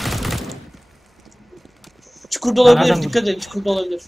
Çukurda olabilir Nereden dikkat edin çukurda olabilir.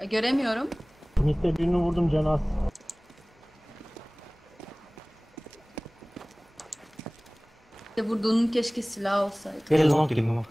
E, göremiyorum. Mid'de birini vurdum canı az. Bir De vurduğunun keşke silah olsaydı. Gel long gireyim long.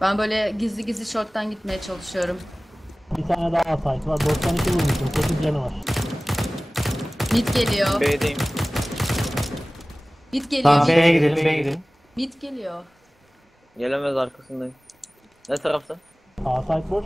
Ben böyle gizli gizli short'tan gitmeye çalışıyorum. Bir tane daha site var. 92 vurmuşum. 8 canı var. Mid geliyor. B'deyim. Mid geliyor. Tamam B'ye gidelim B'ye gidelim. mid geliyor. Gelemez arkasındayım. Ne tarafta? A site boş.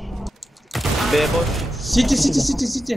B boş. City city city city.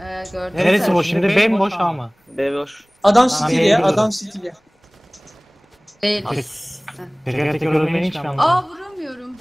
Ee, gördüm. Neresi boş şimdi? B mi boş A mı? B boş. Adam City'li ya adam City'li. Değil. Tekerlekte görülmeyi hiç anlamadım. Aa vuramıyorum.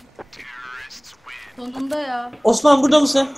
Sonunda ya. Osman burada mısın?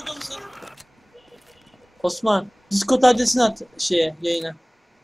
Osman. Discord adresini at şeye yayına.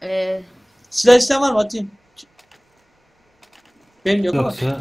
Ee, Silah isteyen var mı atayım? Benim yok, ama. Yok sen.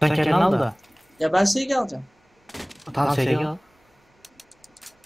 Sen kendini al da. Ya ben SG alacağım. Tamam şey al.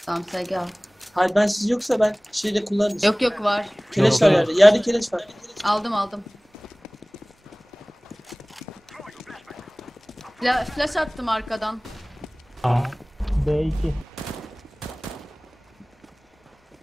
tamam SG al. Hayır ben siz yoksa ben şeyde kullanırım. Yok yok var. Keleş Yok, var yok. yerde. Yerde keleş var. Aldım aldım. Fla flash attım arkadan. Tamam. B2.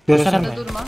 Görsene Burada mi? durma.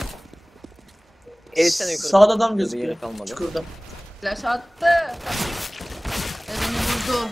Eğilsene yukarı. Sağda adam gözüküyor. yere kalmadı. Çukurda. Flash attı. Ve beni vurdu.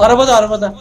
Arabada arabada.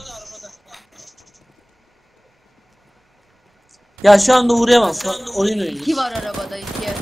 Ya şu anda uğrayamam. Şu an oyun oynuyoruz. İki var arabada iki.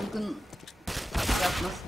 Uygun yapmasın.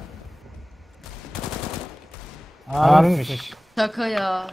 Abimmiş. Şaka ya.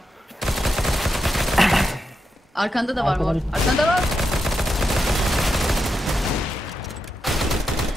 Arkanda da var mor. Arkanda var.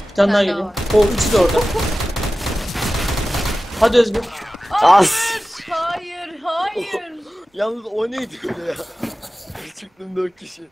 Bir tane daha geliyor. O üçü de orada. Hadi Özgür. As. Hayır, hayır. Yalnız o neydi öyle ya? Çıktım 4 kişi.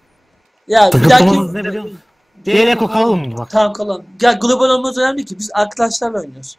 Ya bir Takımımız dahaki... ne biliyor musun? Diğer kalalım mı bak? Tamam kalalım. Ya global olmaz önemli ki. Biz arkadaşlarla oynuyoruz.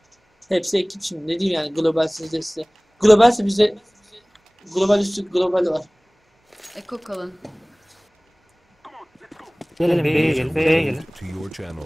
Hepsi ekip şimdi. Ne diyeyim yani global sizde size. Globalse bizde global üstü global var. Eko kalın. Gelin B'ye gelin B'ye gelin. To your channel.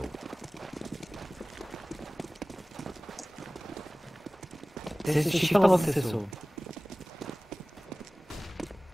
Sesi shift'e bas sesi olun.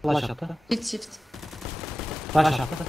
Flash attı. Shift shift. Flash attı.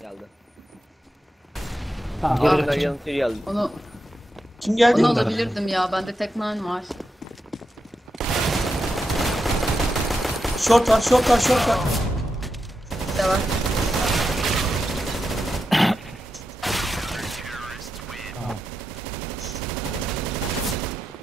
Geldi. Tamam geri geldi. Onu, Kim geldi? onu alabilirdim ya. Bende tek nine var. Short var, short var, short var. De var.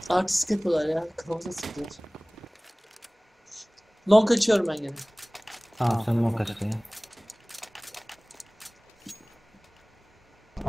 Artistik yapıyorlar ya. Kafamıza sıkıyorlar. Long açıyorum ben gene. Tamam sen long kaçtın ya.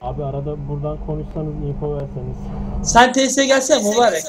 Abi arada buradan konuşsanız info verseniz. Sen TS'ye gelsene mübarek.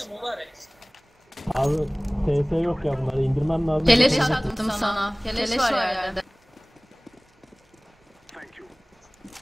Abi TS yok ya bunları indirmem lazım. Keleş attım sana. Keleş, var yerde.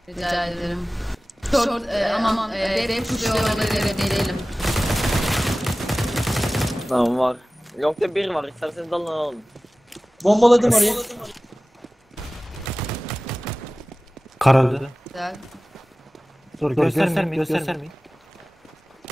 Rica ederim. Short, e, aman e, B pushluyor olabilir değilim. Tamam var. Yok da bir var. İsterseniz dalın alalım. Bombaladım orayı. Kar öldü. Güzel. Dur göstermeyin göstermeyin.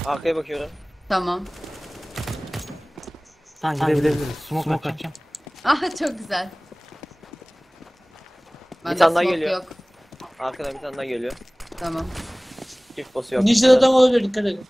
Arkaya bakıyorum. Tamam. Tamam gidebiliriz. Smoke atacağım. Ah çok güzel. Bir Bende tane daha smoke geliyor. Yok. Arkadan bir tane daha geliyor. Tamam. Çift basıyor. Ninja adam olabilir dikkat edin.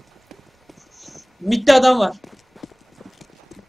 Mid'de adam var.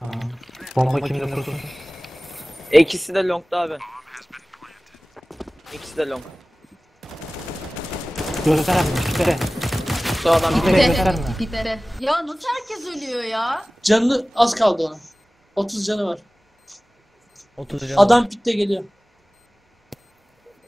Tamam. Bomba kimde kurtulsun. İkisi de long'da abi. İkisi de long. Gösterme işte. Sonradan bir Pite Pite. gösterme. Pite. Ya nasıl herkes ölüyor ya? Canı az kaldı ona. 30 canı var. 30 Adam pitte geliyor.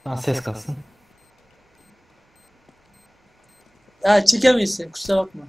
Tamam ses kalsın. Ya çekemeyiz seni kusura bakma.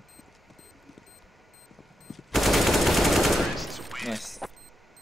Nice.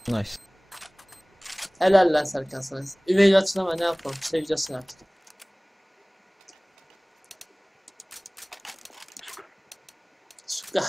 Nice. Helal lan Serkan sana. Üvey açın ama ne yapalım seveceğiz artık.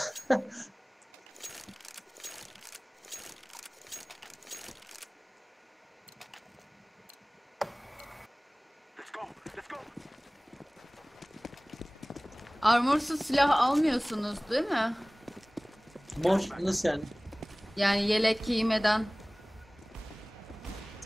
Armorsuz silah almıyorsunuz değil mi? Mor nasıl yani? Yani yelek giymeden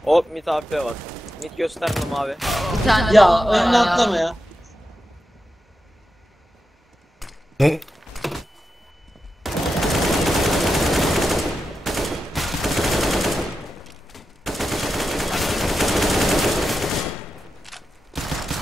Hop mid AP var. Mid göstermem abi. bir tane Ya daha var önüne atlama ya.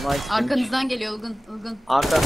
Nice. Arkanızdan geliyor Ilgın. Ilgın. Arka.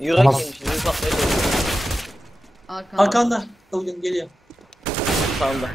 Yürek Tamam. yemiş. Yürek atmaya çalışıyor. Arkanda. Arkanda. Ilgın geliyor. Sağında.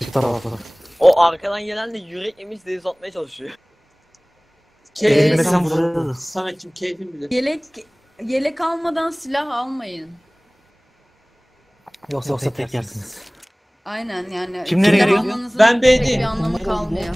Bir tarafa. O arkadan gelen de yürek yemiş deniz atmaya çalışıyor. Keyfim Eğilmesen vururdu. Samet'cim keyfim bilir. Yelek yelek almadan silah almayın. Yoksa, yoksa tek yersiniz. Aynen yani. Kim nereye almanızın Ben pek B'deyim. bir anlamı kalmıyor.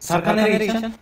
Sarkan nereye gideceksin?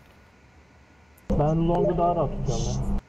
Ben longu daha rahat tutuyorum ya.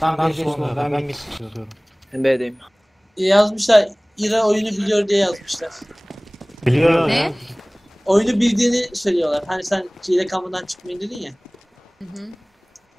Tamam geç olmuyor. Ben ben geç istiyorum. B'deyim. Yazmışlar. İra oyunu biliyor diye yazmışlar. Biliyorum. Ne? Oyunu bildiğini söylüyorlar. Hani sen çile kalmadan çıkmayın dedin ya. Hı hı.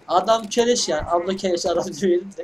Adam keleş ya. Abla keleş adam diyelim de.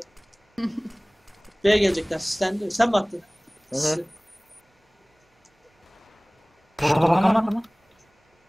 B'ye gelecekler. Sen değil mi? Sen mi attın? Hı hı. Orada bakan var mı?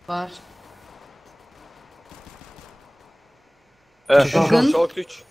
Var. Evet. Short, short 3.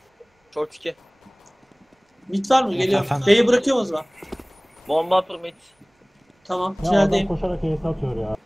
Short 2. Mid var mı? Geliyor. B'yi bırakıyor mu o zaman? Bomba upper mid. Tamam. Ya adam Tüneldeyim. koşarak HS atıyor ya.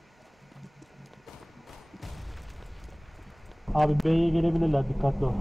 Abi B'ye gelebilirler dikkatli ol.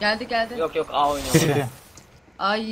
Geldi geldi. Yok yok A oynuyor. Ay.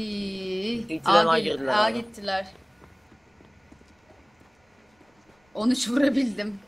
İlkiden A A, girdiler A abi. gittiler. 13 vurabildim.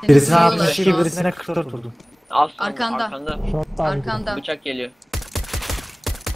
Seni Birisine vuruyorlar 62, şu an. birisine 44 vurdum. Az sonra, Arkanda. Arkanda. Arkanda. Bıçak geliyor.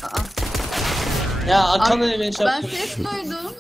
Aa. Ya arkamdan Ar- beni şey ben yaptı. ses duydum.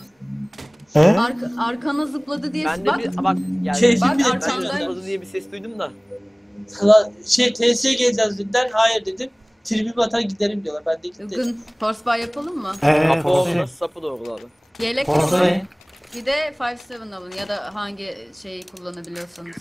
He? Arka, arkana zıpladı diye Ben de bak. bir bak geldi. Keyfim Bak bilir. Ben arkamda- zıpladı diye bir ses duydum da. La, şey TS'ye geleceğiz dediler. Hayır dedim. Tribimi atar giderim diyorlar. Ben de gittim. Ilgın horsebar yapalım mı? Eee Kapı oldu sapı doğruladı. Yelek alın. Bir de 5-7 alın ya da hangi şeyi kullanabiliyorsanız.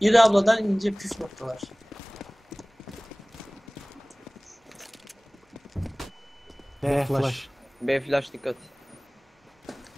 İra abladan ince püf noktalar. B flash. B flash dikkat.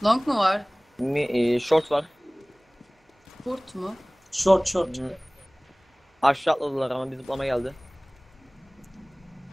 Long mu var? Mi, e, short var. Kurt mu? Short short. Aşağı atladılar ama bir zıplama geldi.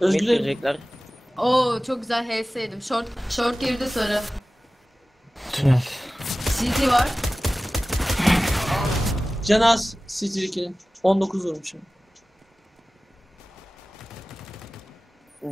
Özgür girecekler. Oo çok güzel HS'ydim. Short short girdi sarı. Tünel. CT var. Canaz City 2'nin 19 vurmuşum.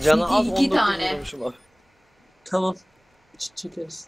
Canı CT az iki 19 tane. vurmuşum abi. Tamam. Ç- çekeriz.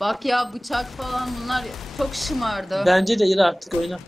Bak ya bıçak falan bunlar çok şımardı. Bence de İra artık oyna.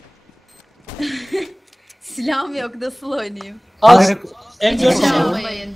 Silahım yok nasıl oynayayım? Hayır. M4 Hiç şey almayın.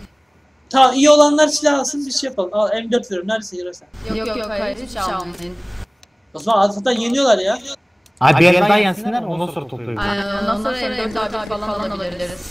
Tamam iyi olanlar silah alsın bir şey yapalım. Al M4 veriyorum. Neredesin İra sen? Yok yok, hayır hiç almayın. O zaman zaten yeniyorlar ya. Abi bir el daha yensinler ondan sonra topluyoruz. Aynen ondan sonra M4 abi falan alabiliriz.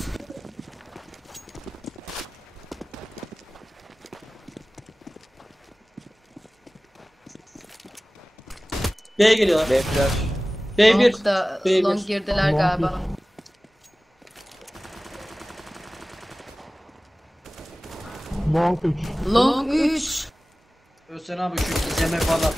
B'ye geliyorlar. B flash. B1. Long da B1. long girdiler Long galiba. Long 3. Long 3. Özsen abi şu Gizem'e attım abi.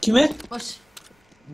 Kime? Boş.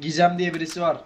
Gizem diye birisi var.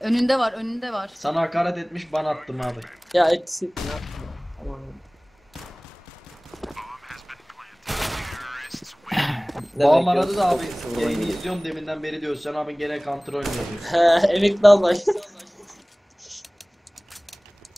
Önünde var, önünde var. Sana hakaret etmiş ban attım abi. Ya eksi. Ne yaptın? Babam aradı da abi yayını izliyorum deminden beri diyor. Özsen abi gene kontrol oynuyor diyor. He, emekli albay.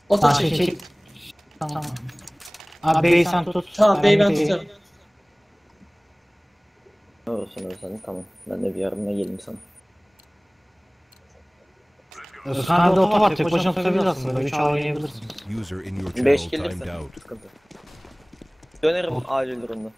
Oto Ha, çek. şey. Tamam. Abi B'yi sen tut. Tamam B'yi ben tutarım. Ne olsun olsun tamam. Ben de bir yardıma geleyim sana. Özkan abi oto var tek başına tutabilir aslında. 3 A oynayabilirsin. User in your 5 channel gelirse timed out. sıkıntı. Dönerim acil durumda.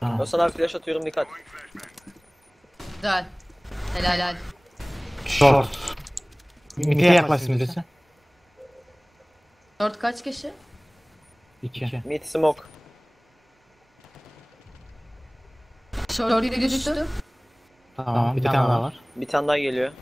Tamam. O sana flash atıyorum dikkat. Güzel. Helal helal. Short. Mite yaklaşsın birisi. 4 kaç kişi? 2. Mid smoke. Short biri düştü. Tamam bir tane daha var. Bir tane daha geliyor.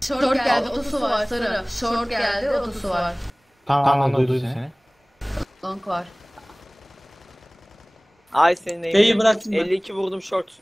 Short geldi, otosu var sarı. Short geldi, otosu var. Tamam duydu seni. Long var. Ay senin neyim? B'yi bıraktım ben. 52 vurdum short.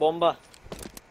Bomba.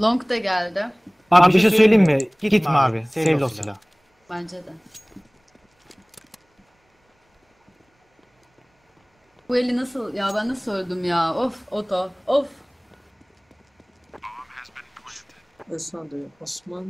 Long da geldi. Abi bir şey söyleyeyim mi? Gitme abi. Save o silah. Bence de. Bu eli nasıl ya ben nasıl öldüm ya of oto of Özkan diyor. Osman.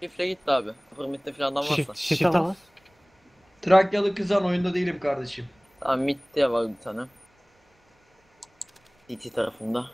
Şifre gitti abi. Midde falan adam varsa. Shift, shift al. Trakyalı kızan oyunda değilim kardeşim. Tamam midde var bir tane. CT tarafında.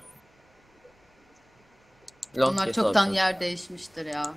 Long onlar çoktan abi. yer değişmiştir ya.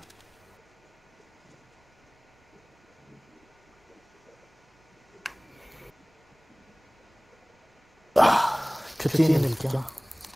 Kötü yenildik ya.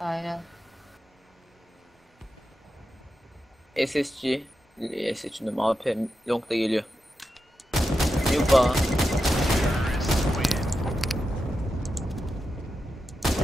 Aynen. SSG. Diyorum AP long da geliyor. Yuba.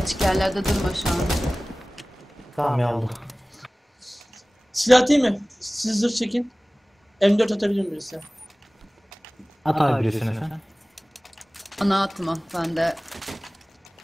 Açık yerlerde durma şu an. Tamam ya oldu. Silah atayım mı? Siz zırh çekin. M4 atabilir miyim birisi? At abi birisini sen. Ana atma ben de.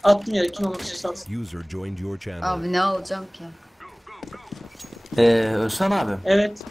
Attım yere kim almak isterse. User joined your channel. Abi ne alacağım ki? Ee, Özhan abi. Evet.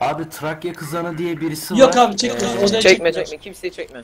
Abi Trakya kızanı diye birisi var. Yok abi çekme. Ee, Odaya Çekme çekme. çekme kimseyi çekme.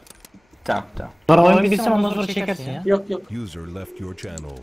Tamam tamam. Sonra oyun bitsin ondan sonra çekersin ya. Yok yok. User left your channel.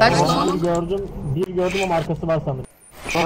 Kaç ben tane? bir gördüm, bir gördüm ama arkası var sanırım.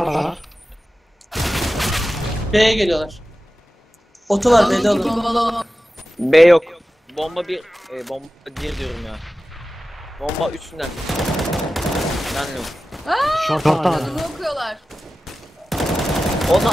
Var. B'ye geliyorlar. Oto var B'de alın. B yok. Bomba bir e, bomba bir diyorum ya. Bomba üstünden. Ben yok. Var. Adımı okuyorlar. O da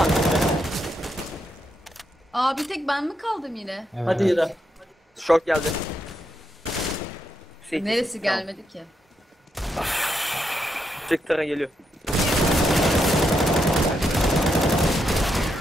Aa bir tek ben mi kaldım yine? Hadi yürü. short geldi. Sekiz. Neresi Tamam. gelmedi ki? Çık tara geliyor.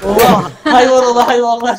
Oha. hayvan ola hayvanlar.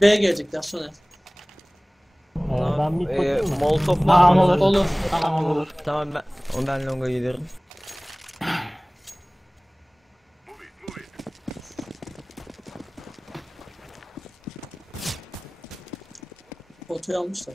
B gelecekler sonra. Ee, ben mid Ee, bakayım mı? Molotov var Tamam mı? olur. Olur. Tamam olur. Tamam ben, ben longa giderim. Otoyu almışlar.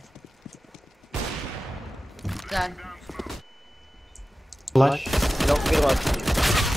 Güzel. Flash. Long bir var.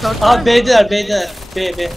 Short var mı? Abi B'deler B'deler. B B.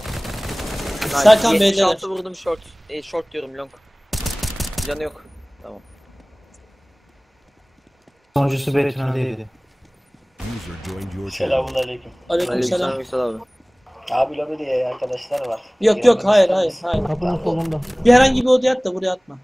Serkan. B'deler. 76 vurdum short. E, short diyorum long. Canı yok. Tamam. Sonuncusu B tünel'deydi. User joined your channel. Selamünaleyküm. Aleykümselam. Aleykümselam abi. Abi lobi diye arkadaşlar var. Yok yok hayır hayır hayır. Kapının solunda. Bir herhangi bir odaya at da buraya atma.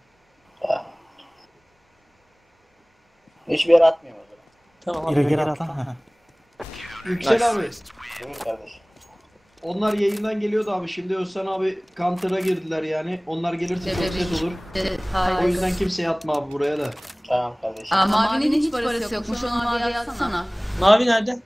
Hiçbir yere atmıyorum o zaman. Tamam abi. geri at lan. Ha. Yüksel abi. Buyur kardeşim. Onlar yayından geliyordu abi. Şimdi Özcan abi Counter'a girdiler yani. Onlar gelirse çok ses olur. O yüzden kimseye atma abi buraya da. Tamam kardeşim. Aa, mavinin hiç parası yokmuş. Onu maviye atsana. Mavi nerede?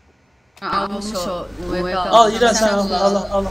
Ha, almış o. UVP Al İran sen al al al.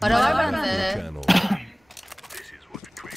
Para var bende.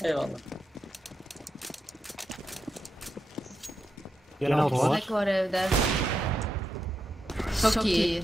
Eyvallah. Gene oto var. Evde. Çok iyi.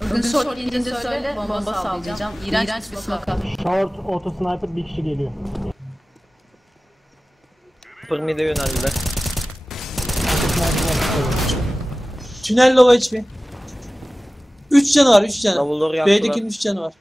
Bugün short gelince söyle bomba sallayacağım. İğrenç bir smoke. Short auto sniper bir kişi geliyor. Super mid'e yöneldiler. Tünel lova HP. 3 canı var 3 canı. Davulları yaktılar. B'dekinin 3 canı var.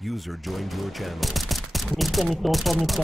User joined your channel. Mid'de mid'de auto mid'de.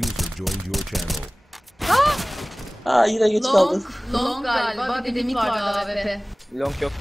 User joined your channel. Aa yine geç kaldı. Long, long galiba. Bir de mid vardı AWP. Long yok.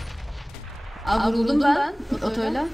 Aa vuruldum ben otoyla.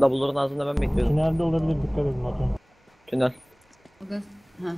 Double'ların ağzında ben bekliyorum. Tünelde olabilir dikkat edin auto. Tünel. Bugün. Ha.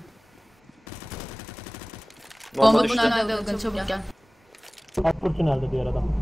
Bomba Bomba düştü. tünelde bugün çabuk gel. Upper tünelde diğer adam.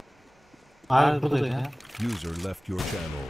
Hayır buradaydı ya. User left your channel.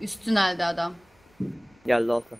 Üst tünelde adam. Geldi altı.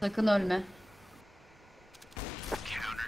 Sakın ölme.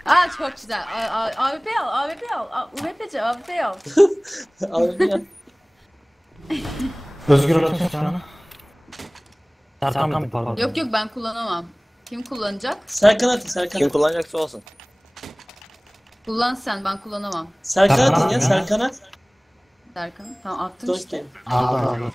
Aa çok güzel. A- A- AWP al, AWP al. A- UWP'ci AWP al. Alın ya. Özgür Ötün sana. Serkan mı pardon? Yok yok ben kullanamam. Kim kullanacak? Serkan atın Serkan Kim atın. kullanacaksa olsun. Kullan sen ben kullanamam. Serkan atın ya Serkan at. Serkan. Tamam attım Dost işte. gelin.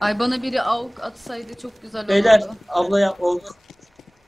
Ay bana biri AUK atsaydı çok güzel Beyler olurdu. abla yap ol.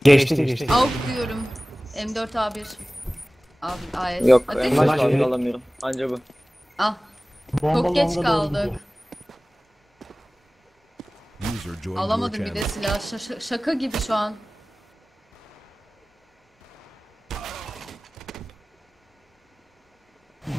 Geçti geçti. AUK diyorum. M4 A1. Abi AES. Yok. Hadi. En başta algı alamıyorum. Anca bu. Al. Bomba Çok geç kaldık. Alamadım bir de silah. Şa- şaka gibi şu an.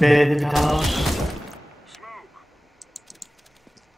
B'de bir tane var.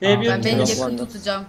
Ben beni yakın tutacağım.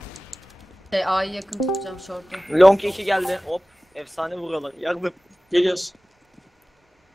Şey A'yı yakın tutacağım short'u. Long 2 geldi. Hop. Efsane vuruyorlar. Yardım. Geliyoruz.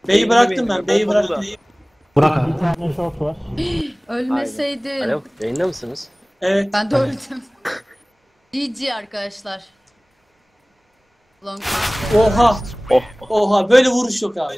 B'yi bıraktım ben. B'yi bıraktım. Bırak abi. Bir tane short var. Ölmeseydin. Alo yayında mısınız? Evet. Ben de öldüm. GG arkadaşlar. Long. Oha. Oh. Oha böyle vuruş yok abi.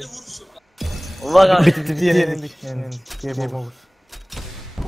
Var abi. Bitti diye yenildik. Yenildik. Game over.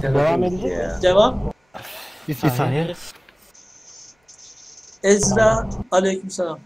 Devam edecek? Devam. Bir saniye. Ezra aleykümselam.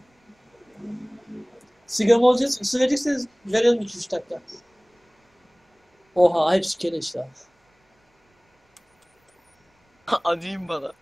Sigara mı alacağız? Isı verecekseniz verelim 2-3 dakika. Oha hepsi keleş ya. Acıyım bana.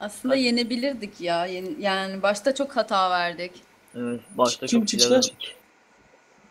Aslında yenebilirdik ya. Yani başta çok hata verdik. Evet. Başta Kim çok çıktı? bilemedik.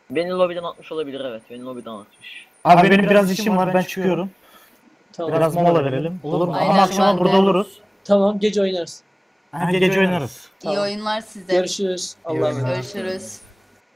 Beni lobiden atmış olabilir evet. Beni lobiden atmış. Abi benim biraz işim var ben çıkıyorum. Tamam. Biraz mola verelim. Olur mu? Aynen, Ama akşama ben de. burada oluruz. Tamam gece oynarız. Hem gece oynarız. İyi Tamam. oyunlar size. Görüşürüz. Allah'a emanet. Görüşürüz.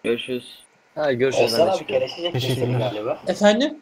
Görüşürüz. Ha görüşürüz. Ben de abi çıkıyorum. misin galiba? Efendim?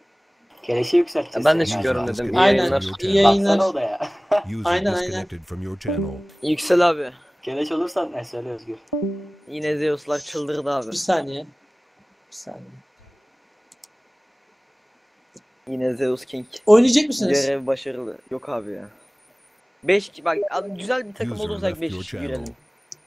Keleşi yükselteceğiz. Ben de çıkıyorum dedim. İyi Aynen. yayınlar. İyi yayınlar. Baksana o da ya. User Aynen, aynen. disconnected from your channel. Yüksel abi. Keleş olursan ne söyle Özgür. Yine Zeus'lar çıldırdı abi. Bir saniye. Bir saniye. Yine Zeus King. Oynayacak mısınız? Görev başarılı. Yok abi ya. 5 bak güzel bir takım olursak left 5 your kişi channel. girelim.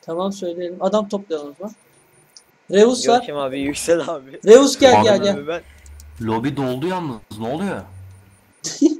Tamam söyleyelim. Adam toplayalım o zaman. Reus var. Görkem abi Yüksel abi. Reus gel gel gel. ben Lobi doldu yalnız. Ne oluyor?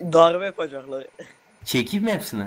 darbe yapacaklar. Çekeyim mi hepsini?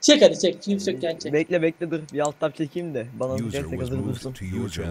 Çek hadi çek. Kimse yokken çek. Bekle bekle dur. Bir alt tab çekeyim de. Bana was hazır dursun. User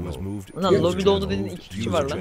lobide oldu dedin, moved- iki kişi user var lan.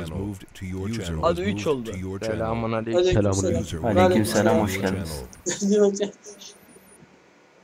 Hadi was üç moved oldu. to your channel. Aleykümselam. User was Aleykümselam, moved hoş geldiniz.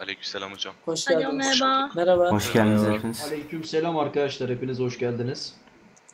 Aleykümselam hocam. Hoş Alo geldiniz. merhaba. Merhaba. Hoş geldiniz hepiniz. Aleykümselam arkadaşlar. Hepiniz hoş geldiniz.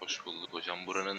Hoş bulduk hocam. Buranın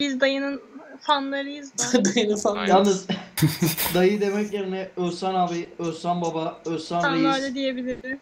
Biz dayının fanlarıyız da. Dayının. Aynen. Yalnız dayı demek yerine Özcan abi, Özcan baba, Özcan Tam reis. öyle diyebiliriz.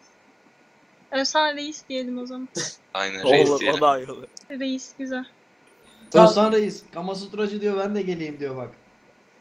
Özhan Reis diyelim o zaman. aynen reis Olur o diyelim. daha iyi olur. Reis güzel. Özcan reis. Kamasutracı diyor ben de geleyim diyor bak.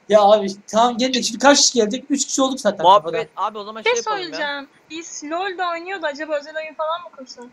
Ya abi tamam geldik şimdi kaç kişi gelecek? 3 kişi olduk zaten. Muhabbet abi o zaman şey şey yapalım ya. söyleyeceğim. Biz LoL'da oynuyordu. Acaba özel oyun falan mı kursak?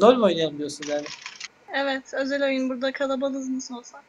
LoL mu oynayalım diyorsun yani? Evet, özel oyun. Burada kalabalığız nasıl olsa.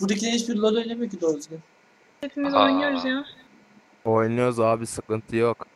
Buradakiler hiçbir LoL oynamıyor ki doğru düzgün. Hepimiz Aa. oynuyoruz ya. Oynuyoruz abi sıkıntı yok.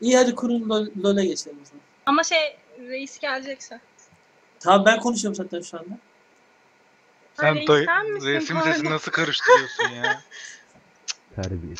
İyi hadi kurun LoL, LoL'e geçelim o zaman. Ama şey, reis gelecekse. Tamam ben konuşuyorum zaten şu anda. Sen Sen dayı, sen misin? reisin Pardon. sesini nasıl karıştırıyorsun ya? Terbiye.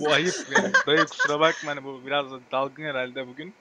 bu ayıp ya. Dayı kusura bakma hani bu biraz da dalgın herhalde bugün.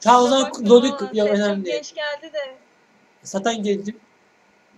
Tamam o zaman Bakma, ses ya çok önemli değil. geç geldi de. Zaten geldim.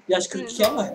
Yaş 42 ama.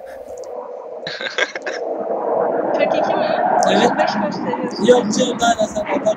42 mi? Evet. 35 gösteriyorsun. Yok canım daha da sen abartma.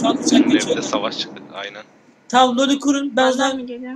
Şu an uçak Evde geçiyor. savaş çıktı. Aynen. Tamam LoL'ü kurun. Ben Benden sana mi geliyor?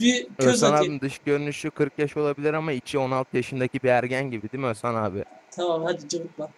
bir köz Özhan atayım. abinin dış görünüşü 40 yaş olabilir ama içi 16 yaşındaki bir ergen gibi değil mi Özhan abi? Tamam hadi cıvıkla.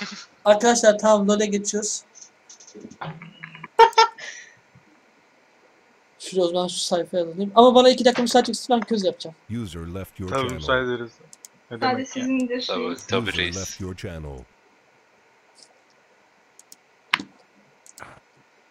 Arkadaşlar tamam LoL'e geçiyoruz. Şuraya o zaman şu sayfaya alayım. Ama bana iki dakika müsaade çıksın ben köz yapacağım. User left your Tabii channel. müsaade ederiz. Ne Hadi demek ya? sizindir. Tabii, reis. tabii User reis. left your channel.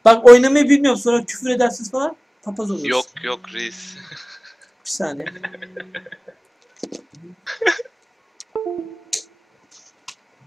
Bak oynamayı bilmiyorum sonra küfür edersiniz falan. Papaz oluruz. Yok yok reis. Bir saniye.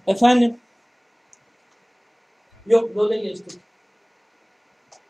Efendim. Yok LoL'e geçtik.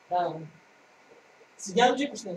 Tamam. Siz gelmeyecek misiniz?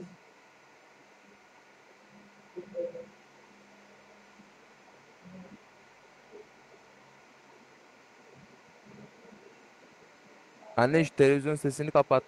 Anne şu televizyon sesini kapat.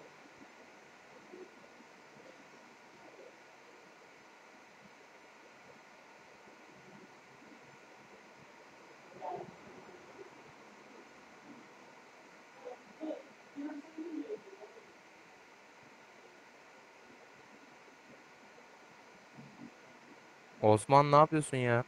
Osman ne yapıyorsun ya?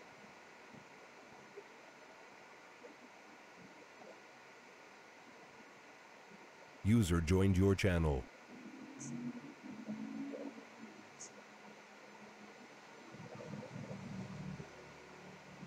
User joined your channel.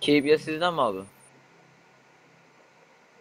KBS sizden mi abi?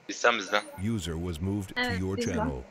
Bizden bizden. User was moved to Evet, your bizden. channel.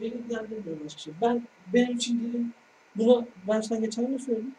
Benim ilgilendirmiyor başka şey. Ben, benim için dedim, buna ben sana geçen gün söyledim.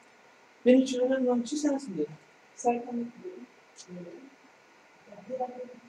Benim için önemli olan kişi sensin dedim. Serkan dedim. Manyak-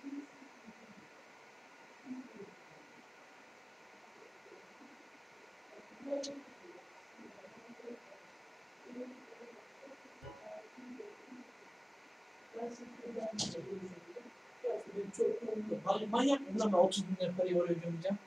Manyak mı lan ben 30 bin lira parayı oraya gömeceğim?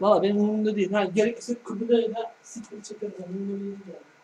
Valla benim umurumda değil. Ha, gerekirse Kubilay'ı da sıfır çekerim. Umurumda değil yani.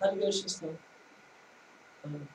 Hadi görüşürüz. Tamam. Tamam.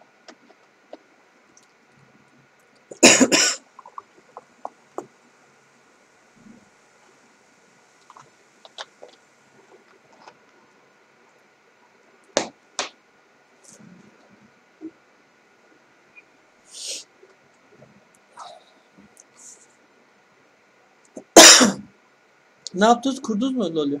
Ne yaptınız? Kurdunuz mu LoL'ü?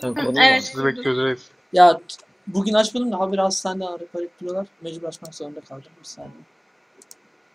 Sen mu? evet. Sizi bekliyoruz reis. Ya t- bugün açmadım da haberi hastanede arayıp arayıp duruyorlar. Mecbur açmak zorunda kaldım bir saniye.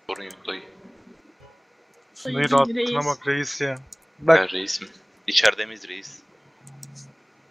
Sorun yok dayı. Şunun rahatlığına bak reis ya. Ben reis mi? İçeride miyiz reis?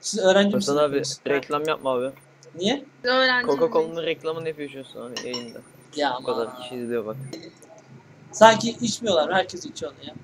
Siz öğrenci Hasan misiniz? abi reklam yapma abi. Niye? Öğrenci. Coca-Cola'nın reklamını yapıyor şu an yayında. Ya Bu kadar aman. kişi izliyor bak. Sanki içmiyorlar. Herkes içiyor onu ya.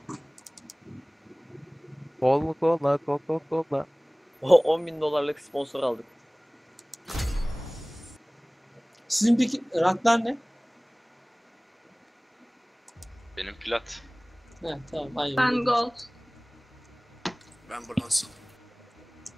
Kol kola kol kola. O 10 bin dolarlık sponsor aldık. Sizin peki ranklar ne? Benim plat. He tamam aynı. Ben gold. Ben bronz.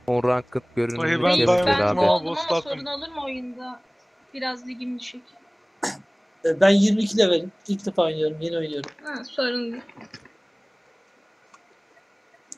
On ranked Dayı görünümlü ben Ben abi. Gold'um ama sorun olur mu oyunda? Biraz ligim düşük. Ee, Ben 22 levelim. İlk defa oynuyorum. Yeni oynuyorum. Ha, sorun değil.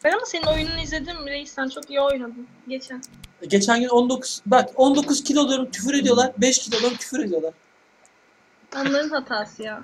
Ben ama senin oyununu izledim reis sen çok iyi oynadın geçen. Geçen gün 19 bak 19 kilo oluyorum küfür ediyorlar. 5 kilo oluyorum küfür ediyorlar. Onların hatası ya.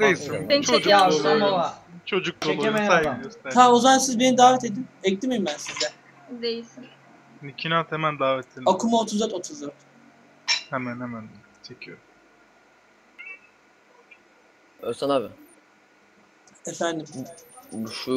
Reisim. Benim Çocuk çekim Ya dolu. Samova. Çocuk dolu. Çekemeyen Saygı adam. göster. Tamam o zaman siz beni davet edin. Ekli miyim ben size? Değilsin. Nickini at hemen davetini. Akuma 34 34. Hemen hemen çekiyorum. Özcan abi. Efendim. Bu Şu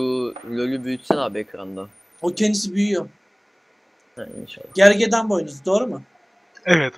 LoL'ü büyütsen abi ekranda. O kendisi büyüyor. Ha inşallah. Gergedan boynuzu doğru mu? Evet.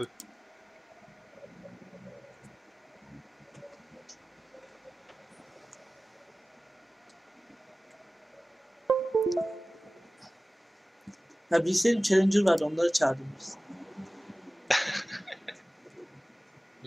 Ya bilseydim Challenger vardı onları çağırdım biz.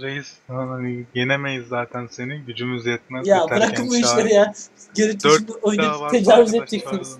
Reis hani yenemeyiz zaten seni. Gücümüz yetmez. Ya Yeter bırakın bu işleri ya. Geri daha oyunu tecavüz edeceksiniz.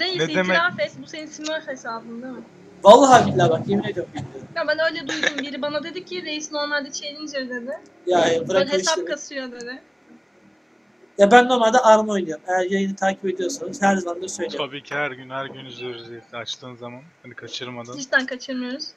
Reis Ne demek? itiraf et bu senin Smurf hesabın değil mi? Vallahi billahi bak yemin ediyorum. Ya ben öyle duydum biri bana dedi ki reis normalde challenger dedi. Ya, ya Böyle bırak o hesap işleri. kasıyor dedi. Ya ben normalde arma oynuyorum. Eğer yayını takip ediyorsanız her zaman da söylüyorum. Tabii ki her gün her gün izliyoruz reis. Açtığın zaman. Hani kaçırmadan. Cidden kaçırmıyoruz.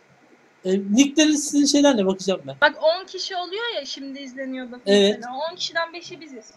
E, nicklerin sizin şeylerle bakacağım ben. Bak 10 kişi oluyor ya şimdi izleniyordu. Evet. Mesela. 10 kişiden 5'i biziz.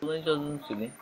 Kullanıcı adını söyleyin.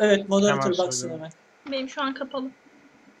Evet moderatör Hemen baksın söylüyorum. hemen. Benim şu an kapalı.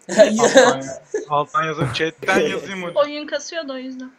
alttan, alttan yazın. Chatten yazayım hocam. Oyun kasıyor da o yüzden.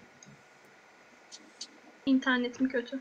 İnternetim kötü.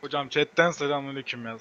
Hocam chatten selamünaleyküm yaz.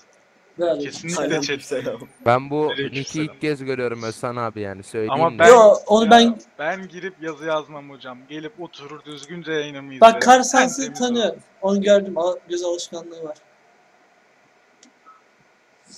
Kesinlikle chat. Ben bu Nick'i ilk kez görüyorum Özhan abi yani söyleyeyim Ama de. ben, Yo, onu ya, ben- ben girip yazı yazmam hocam. Gelip oturur düzgünce yayınımı izlerim. Bak Karsans'ı Tertemiz tanıyorum. Onu gördüm. Al- Göz alışkanlığı var.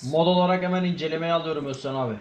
Mod olarak hemen incelemeye alıyorum Özcan abi.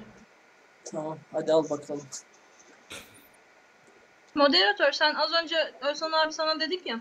Tamam. Hadi al bakalım. Moderatör sen az önce Özhan abi sana dedik ya.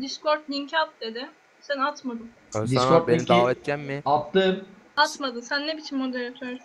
Discord linki at dedi. Sen atmadın. Discord abi beni linki- davet edeceksin mi? Attım. Atmadın. Sen ne biçim moderatörsün?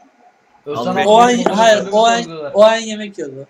Özcan Abi, abi O an, hayır, o an, o an yemek yiyordu.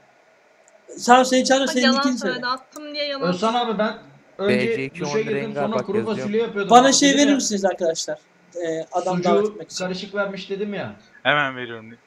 Sen seni çağırıyor, Bak senin yalan söyle. söyledi. Attım diye yalan Özcan abi ben önce BC2 duşa girdim rengar sonra bak kuru yazıyor. fasulye yapıyordum. Bana Bak şey dedim verir ya, misiniz arkadaşlar? Ee, adam davet Sucuğu etmek için. karışık vermiş dedim ya. Hemen veriyorum.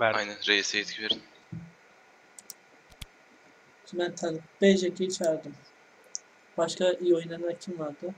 Ver. Aynen reise yetki verin. Şimdi ben tanıdım. BJK'yi çağırdım. Başka iyi oynayan kim vardı?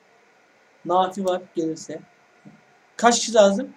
Nafi var gelirse. Kaç kişi lazım?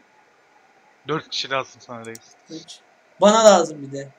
4 kişi lazım sana reis. 3. Bana lazım bir de.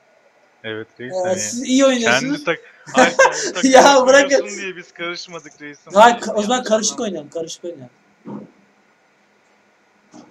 Evet reis. Ee, hani siz iyi oynuyorsunuz. Kendi tak Hayır, kendi takımı Ya bırakın. diye biz karışmadık reisim. Hayır, o zaman karışık oynayalım, karışık oynayalım.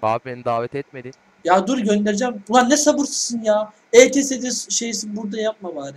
Abi beni davet etmedin. Ya dur göndereceğim. Ulan ne sabırsızsın ya. ETS'de şeysi burada yapma bari.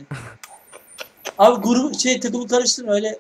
Abi grubu şey takımı karıştırma öyle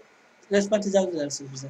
resmen tecavüz edersiniz bize.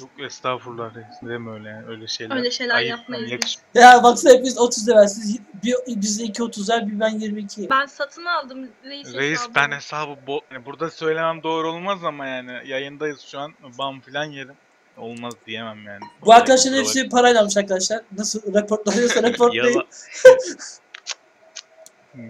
Yok estağfurullah reis. Deme öyle yani öyle şeyler. Öyle şeyler yapmayız biz. yakış- Ya baksana hepiniz 30 level. Siz bir, bizde 2 30'lar bir ben 22. Ben satın aldım reis Reis hesabını. ben hesabı bo yani burada söylemem doğru olmaz ama yani yayındayız şu an bam filan yerim. Olmaz diyemem yani. Bu arkadaşların Kusura hepsi parayla almış arkadaşlar. Nasıl raporlanıyorsa raporlayın.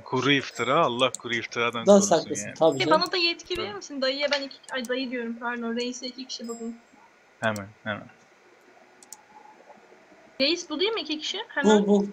Kuru iftira Allah kuru iftiradan Dan korusun yani. tabii E canım. bana da yetki verir misin? Dayıya ben iki... Ay dayı diyorum pardon. Reis'e iki kişi bulayım. Hemen hemen. Reis bulayım mı iki kişi? Hemen. Bul bul.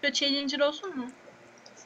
Şöyle challenger olsun mu?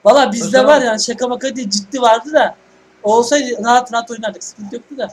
Valla bizde Özel- var yani şaka maka değil ciddi vardı da. O olsaydı rahat rahat oynardık. Sıkıntı yoktu da.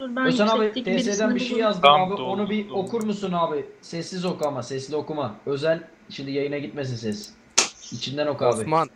Dur ben Özhan abi yüksekteki TS'den birisini bir şey bulayım. yazdım Tam abi. doğru, Onu bir doğru. okur musun abi? Sessiz oku ama sesli okuma. Özel şimdi yayına gitmesin ses. İçinden oku abi. Osman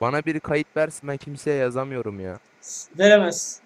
bana bir kayıt versin ben kimseye yazamıyorum ya. Veremez.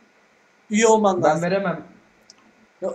Üye olman Ben lazım. veremem.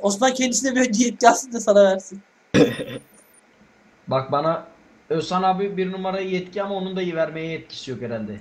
Osman kendisine bir diyet yazsın da sana versin. Bak bana Özhan abi bir numarayı yetki ama onun da vermeye yetkisi yok herhalde.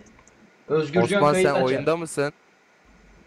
Özgürcan Osman kayıt sen açar. oyunda mısın?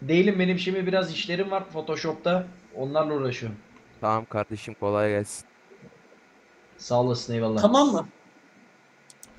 Değilim benim şimdi biraz işlerim var Photoshop'ta. Onlarla uğraşıyorum. Tamam kardeşim kolay gelsin. Sağ olasın eyvallah. Tamam mı?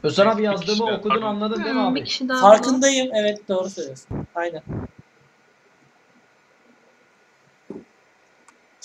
Özhan abi Bir yazdığımı kişi daha, okudun anladın değil mi Hmm, abi? bir kişi daha Farkındayım. Evet doğru söylüyorsun. Aynen.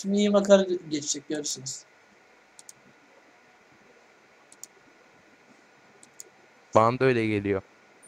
Şimdi iyi makara geçecek görürsünüz. Bana da öyle geliyor.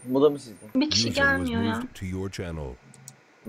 Bu da mı sizden? Bir kişi gelmiyor ya.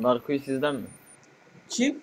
Darko'yu sizden mi? Kim?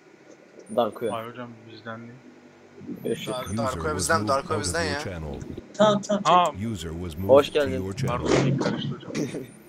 Darko'yu. Hayır hocam bizden değil. Darko was bizden, Darko bizden ya. Tamam tamam. Ha User was moved Hoş geldin. ilk karıştı hocam.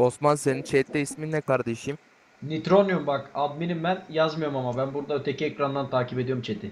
Osman senin chatte ismin ne kardeşim? Nitronium bak adminim ben yazmıyorum ama ben burada öteki ekrandan takip ediyorum chat'i.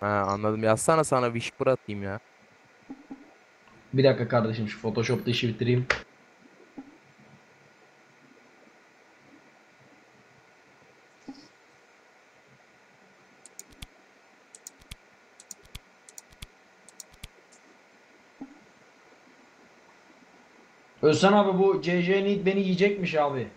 Ha anladım. Yazsana sana Whisper atayım ya. Bir dakika kardeşim şu Photoshop'ta işi bitireyim. Özhan abi bu CJ Need beni yiyecekmiş abi.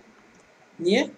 Niye?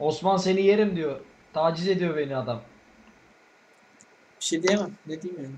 Osman seni yerim diyor. Taciz ediyor beni adam. Bir şey diyemem. Ne diyeyim yani?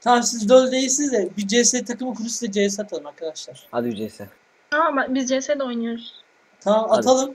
Tamam siz LoL değilsiniz de bir CS takımı kurup size CS atalım arkadaşlar. Hadi ücretse. Ama bak biz CS'de oynuyoruz. Tamam Hadi. atalım.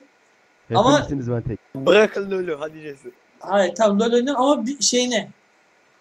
Ama ben tek. Bırakın Lulu hadi ücretse. hayır tamam LoL oynayalım ama bir şey ne?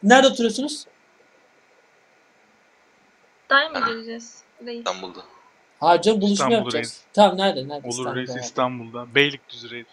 Nerede oturuyorsunuz? Day mı gireceğiz? Değil. İstanbul'da. Hayır canım buluşma İstanbul yapacağız. Reis. Tamam nerede? Nerede? Olur reis İstanbul'da. İstanbul'da. Beylikdüzü reis.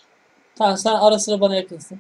Tamam sen ara sıra bana yakınsın.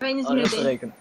Ben İzmir'deyim. yakın.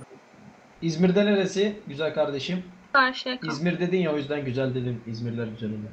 İzmir'de neresi? Güzel kardeşim. Karşıyaka. İzmir dedin ya o yüzden güzel dedim. İzmirler güzel oluyor.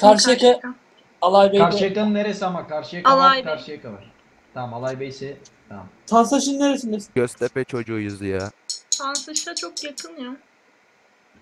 Karşıyaka Alay Bey'de. Karşıyaka'nın neresi ama? Karşıyaka Alay var, Bey. Karşıyaka var. Tamam Alay Bey ise tamam. Tansaş'ın neresindesin? Göztepe çocuğuyuz ya. Tansış'a çok yakın ya.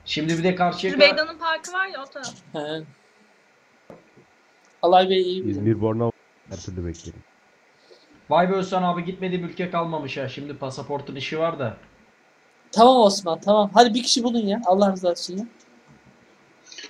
Şimdi bir de Karşıyaka Zübeyda'nın parkı var ya o taraf. He. Alay Bey iyi bilir. İzmir Bornova her türlü beklerim. Vay be Özcan abi gitmediğim ülke kalmamış ha. Şimdi pasaportun işi var da. Tamam Osman tamam. Hadi bir kişi bulun ya. Allah rızası için ya.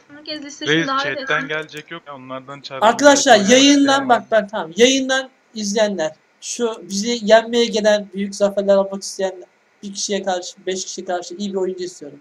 Herkes listesini Reis davet chatten etsin. gelecek yok ya onlardan çağır. Arkadaşlar yayından bak ben tamam. Yayından izleyenler. Şu bizi yenmeye gelen büyük zaferler almak isteyenler. Bir kişiye karşı, beş kişiye karşı iyi bir oyuncu istiyorum.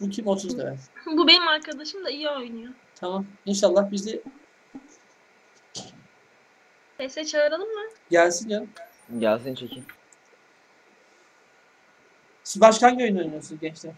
Bu kim? 30 level. Bu benim arkadaşım da iyi oynuyor. Tamam. İnşallah bizi PS çağıralım mı? gelsin ya. Gelsin çekin. Siz başka hangi oyun oynuyorsunuz gençler?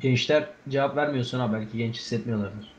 Gençler cevap vermiyorsun ha belki genç hissetmiyorlardır.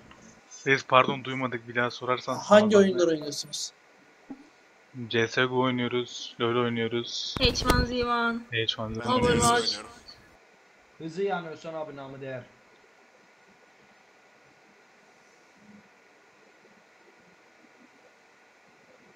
Reis pardon duymadık bir daha sorarsan. Hangi oyunlar oynuyorsunuz? CSGO oynuyoruz. LoL oynuyoruz. H1Z1. H1Z1 Overwatch. Hızlı yani Özcan abi namı değer.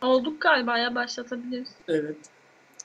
Olduk galiba ya başlatabiliriz. Evet.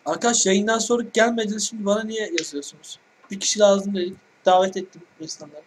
Arkadaş yayından sonra gelmediniz şimdi bana niye yazıyorsunuz? Bir kişi lazım dedik. Davet ettim insanları.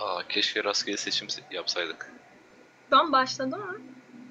Aa keşke rastgele seçim se- yapsaydık. Şu an başladı mı?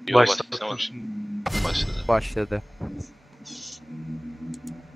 Yok başlamadı. Başladı. Başladı.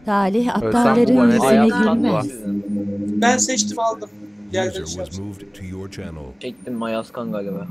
Talih Ölsem bu aptalların yüzüne Ayaktan gülmez. Ben seçtim aldım. Geldi User şey was moved to your channel. Çektim Mayaskan galiba.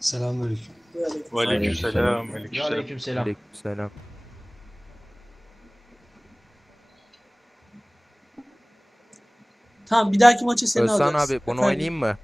Selamünaleyküm. Böyle. Aleykümselam. Aleykümselam. aleykümselam. Tamam bir dahaki maça seni Özcan alacağız. abi bunu Efendim? oynayayım mı?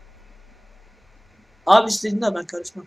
Abi istediğinde ben karışmam.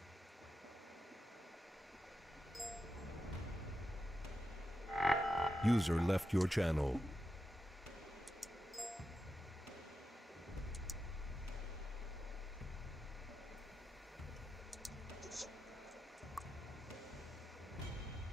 User left your channel.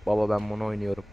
Baba ben bunu oynuyorum.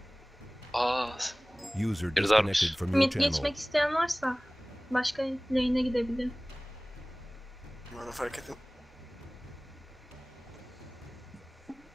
Aa, User disconnected from your channel. Mid channel. geçmek isteyen varsa başka lane'e gidebilir. Bana fark ettim.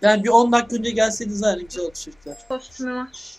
Yani bir 10 dakika önce gelseydiniz zaten güzel oldu çocuklar. Kostümü var.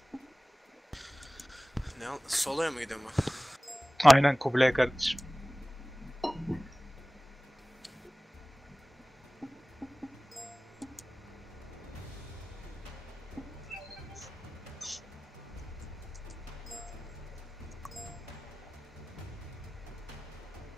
Ne al? Solo'ya mı gidiyorum Aynen Kubilay kardeşim.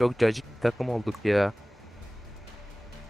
Çok cacık bir takım olduk ya.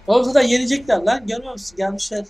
Oğlum zaten yenecekler lan. Görmüyor musun? Gelmişler.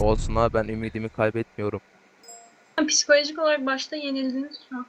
Olsun abi ben ümidimi kaybetmiyorum. Psikolojik olarak başta yenildiniz şu an.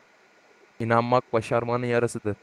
İnanmak başarmanın yarısıdır.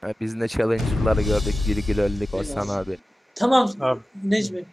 Ha, biz ne challenger'ları gördük, virgül öldük Osman abi. Tamam Abi. Necmi.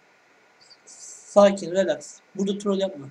Sakin, relax. Burada troll yapma.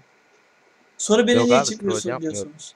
Sonra beni Yok niye abi, çıkmıyorsun troll yapmıyorum. diyorsunuz.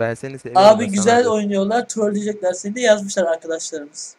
Ben seni seviyorum. Abi güzel abi. oynuyorlar, troll diyecekler. Seni de yazmışlar arkadaşlarımız.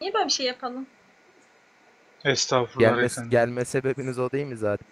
Niye böyle bir şey yapalım? Estağfurullah. Gelme, efendim. gelme sebebiniz o değil mi zaten?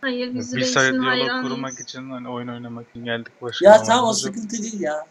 Hayır biz Bir Reis'in sayı diyalog hayranıyız. kurmak için hani oyun oynamak için geldik başka. Ya tamam o sıkıntı değil ya.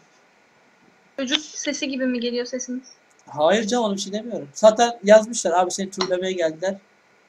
Çocuk sesi gibi mi geliyor sesiniz? Hayır canım onu bir şey demiyorum. Zaten yazmışlar abi seni trollemeye geldiler.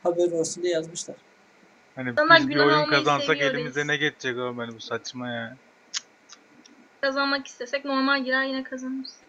Haberin olsun diye yazmışlar. Hani İnsanlar biz bir günah oyun kazansak seviyor elimize reis. ne geçecek abi hani bu saçma ya. Kazanmak istesek normal girer yine kazanırız.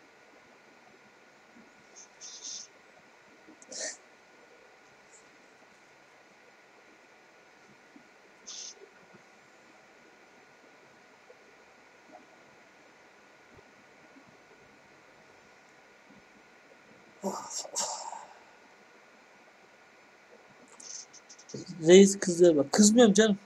Reis kızıyor bak. Kızmıyorum canım.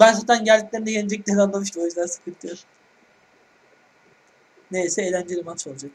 Ben zaten geldiklerinde yeneceklerini anlamıştım o yüzden sıkıntı yok. Neyse eğlenceli maç olacak.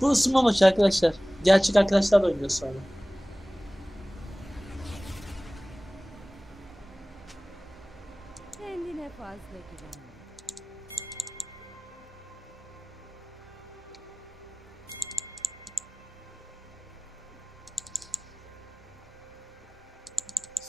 Bu ısınma maçı arkadaşlar. Gerçek arkadaşlarla oynuyoruz sonra.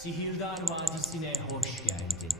Sihirdar Vadisi'ne hoş geldin.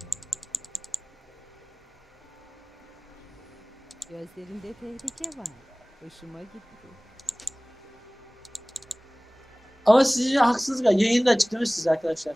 Gözlerinde tehlike var. Hoşuma gitti. Ama sizce haksızlık var. Yayında açıklamış size arkadaşlar.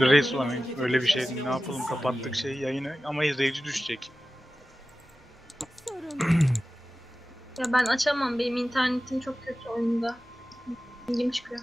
Reis ulan öyle bir şey. Ne yapalım kapattık şey yayını ama izleyici düşecek. Ya ben açamam. Benim internetim çok kötü oyunda. İlgim çıkıyor.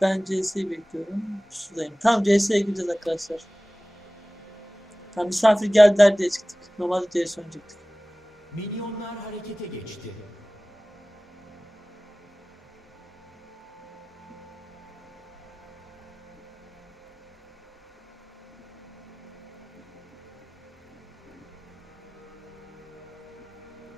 Ben CS'yi bekliyorum. Şuradayım. Tamam CS'ye gideceğiz arkadaşlar. Tamam misafir geldiler diye çıktık. Normalde CS oynayacaktık. Milyonlar harekete geçti.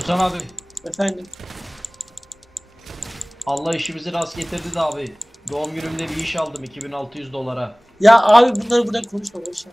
Özcan abi. Efendim. Allah işimizi rast getirdi de abi. Doğum günümde bir iş aldım 2600 dolara. Ya abi bunları burada konuşma boşver.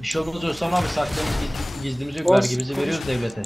Bir şey olmaz Özcan abi saklığımız giz- gizlimiz yok Olsun, vergimizi veriyoruz devlete.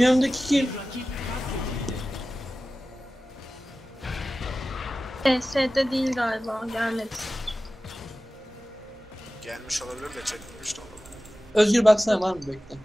Benim yanımdaki kim? ES'de değil galiba gelmedi. Gelmiş olabilir de çekilmiş de olabilir. Özgür baksana var mı bekle.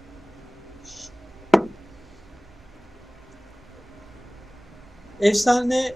Efsane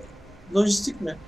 lojistik mi?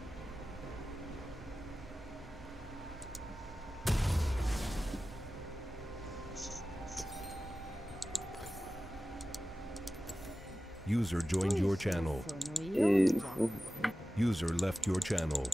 User joined your channel. User left your channel.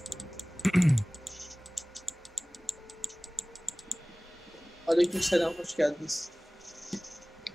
Aleykümselam hoş geldiniz.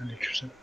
Aleykümselam.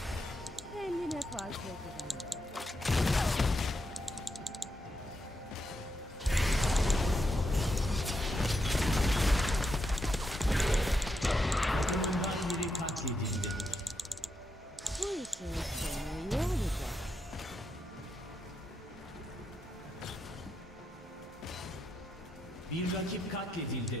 Rakip katledildi.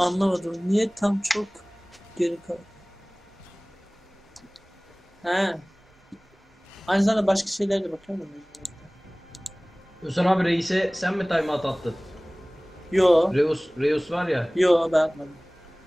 Anlamadım. Niye tam çok geri kal? He. Aynı zamanda başka şeylerle de bakıyorum. Hüsnü abi reise sen mi timeout attın? Yo. Reus, Reus var ya. Yo ben yapmadım.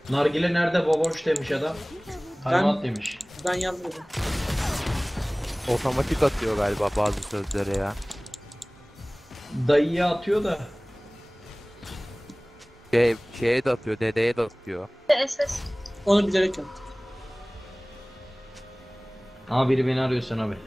Nargile nerede baboş demiş adam. Timeout demiş. Ben yazmadım. Otomatik atıyor galiba bazı sözleri ya. Dayıya atıyor da. Şey, şeye de atıyor, dedeye de atıyor. SS. Onu bilerek yaptım. Ama biri beni arıyor sen abi.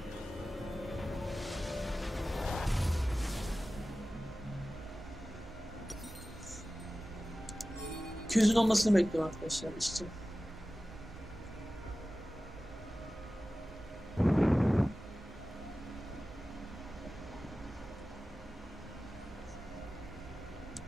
Küzün olmasını bekliyorum arkadaşlar işte.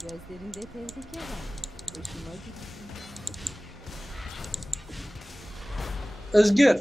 Gözlerinde tehlike var. Hoşuma gitti. Özgür.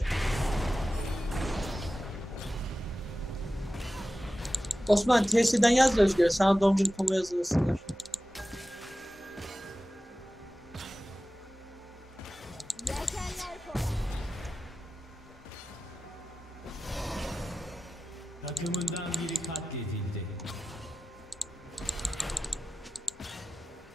Osman TS'den yaz Özgür. Sana doğum günü komu yazılsınlar.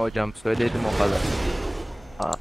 Hocam söyledim o kadar. Aa,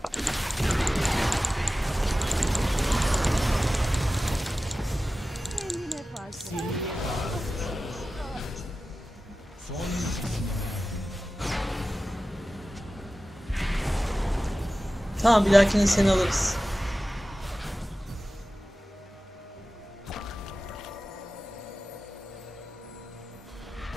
Tamam bir dahakine seni alırız.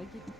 Hoşuma gitti.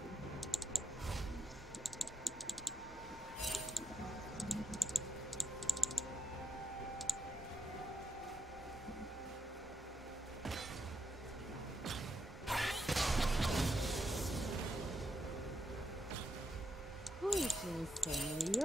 Bu işin sonu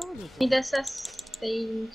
iyi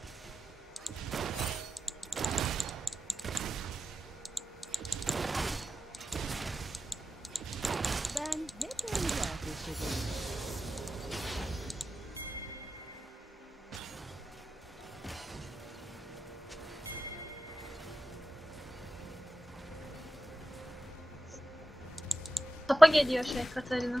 Geliyor şey Katarina.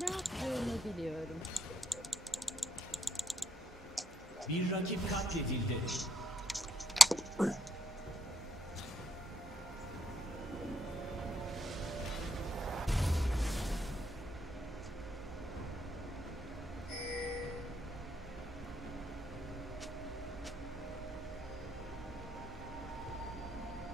Ne yaptığımı biliyorum. Bir rakip katledildi.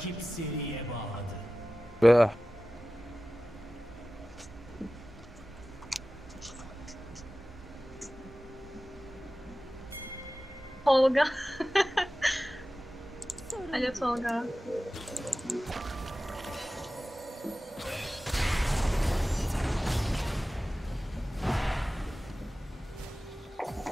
Rakip seriye bağladı. Be. Tolga. Alo Tolga.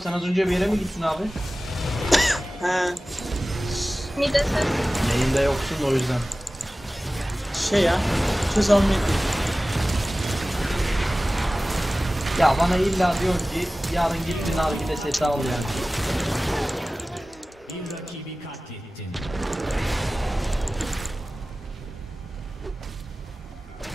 Abi sen az önce bir yere mi gittin abi? He. Bir de ses. Yayında yoksun o yüzden. Şey ya. Söz almaya gidiyor. Ya bana illa diyor ki yarın git bir nargile seti al yani.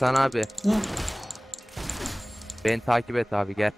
Özhan abi. Hı. Beni takip et abi gel.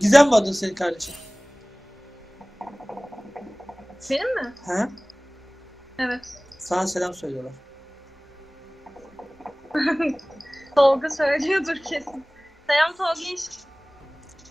Gizem mi adın senin kardeşim? Benim mi? He? Evet. Sana selam söylüyorlar. Tolga söylüyordur kesin. Selam Tolga iş.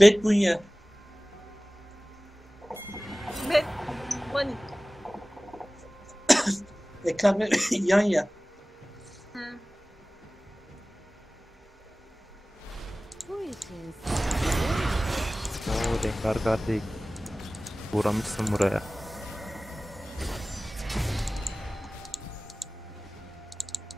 Bet. Ve Money. Ekran ve yan ya. Hı. Bu işin Oo Denkar kardeş. Uğramışsın buraya.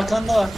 Arkanda var.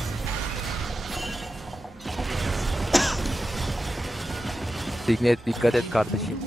Signet dikkat et kardeşim.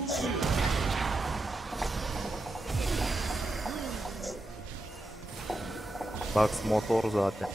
Bak motor zaten.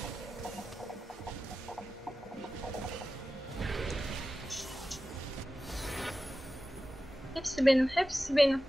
Hepsi benim, hepsi benim.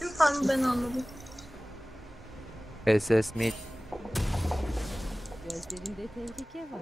Tüm farmı ben anladım. SS mid. Gözlerinde tehlike var.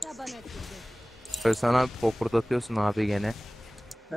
Taban atıldı. Özhan abi fokurdatıyorsun abi gene. He.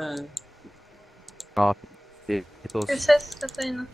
Afiyet olsun. SS Katarina. Namluların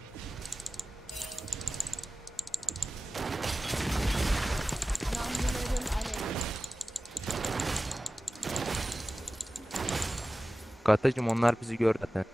Katacım onlar bizi gördü zaten.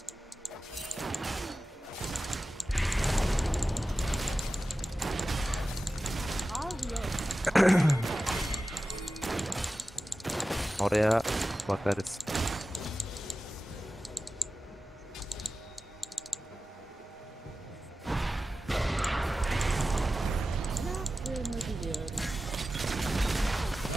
Oraya bakarız.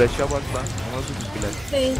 Flash'a bak lan. O nasıl bir flash? Değil.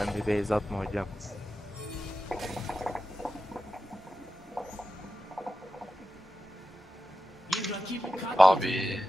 Ben bir base atma hocam. Abi.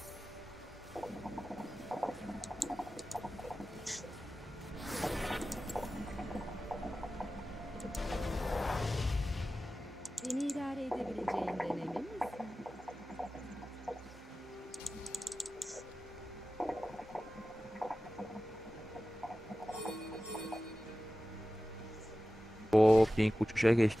O pink uçuşa geçti.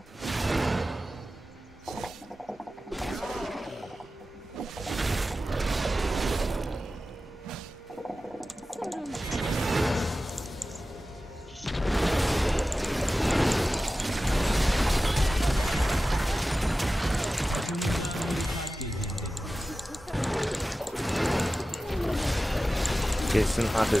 Kesin hadi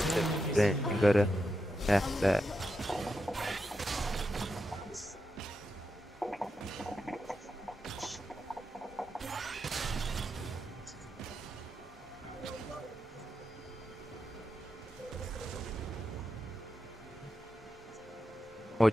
Rengar'ı.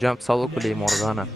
Jump, salou com o Morgana.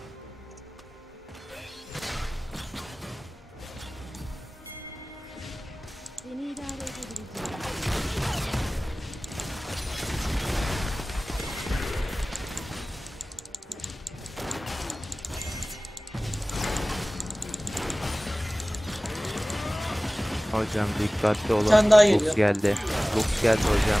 Hocam dikkatli olun. tane daha Lux geliyor. geldi. Lux geldi hocam.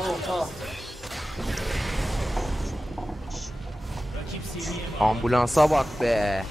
Oha. Ambulansa bak be.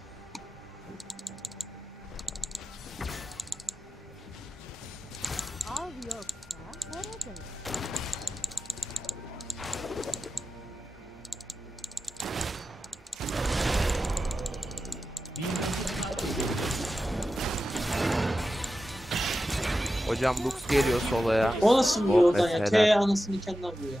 Hocam Lux geliyor solaya. O nasıl vuruyor Oh, oradan ya? T anasını kendinden vuruyor.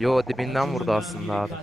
Yo dibinden vurdu aslında abi.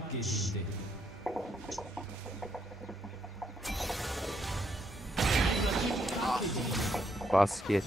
Basket.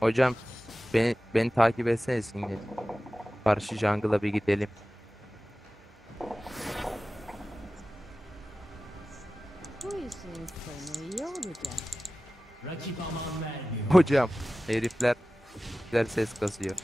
Hocam beni, beni takip etsene Singel. Karşı jungle'a bir gidelim. Hocam herifler, herifler ses kasıyor.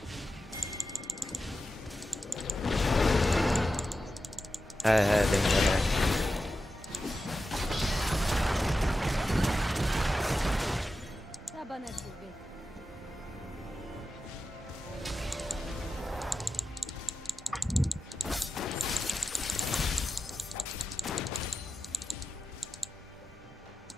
He he dengele.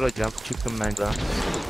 Güzel hocam çıkın bence.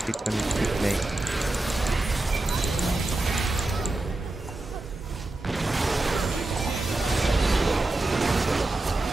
Çıkın çıkmayın.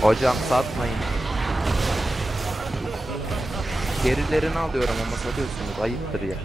Hocam satmayın. Gerilerini alıyorum ama satıyorsunuz. Ayıptır ya.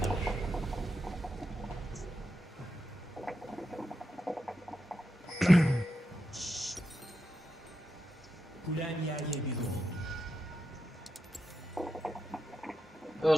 Kulen yerle bir oldu.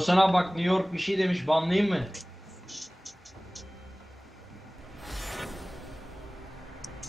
Özcan abi bak New York bir şey demiş banlayayım mı?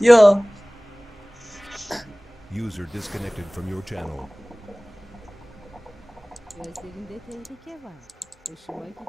Yo. User disconnected from your channel. Gözlerinde tehlike var. Hoşuma gitti.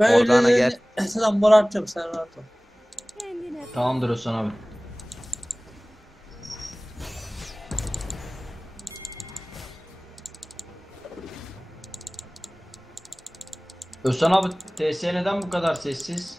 Ben Morgana öyle gel. Tamam morartacağım sen rahat ol. Tamamdır Özcan abi. Özcan abi TS neden bu kadar sessiz?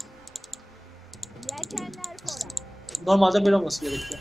Normalde böyle olması gerekiyor.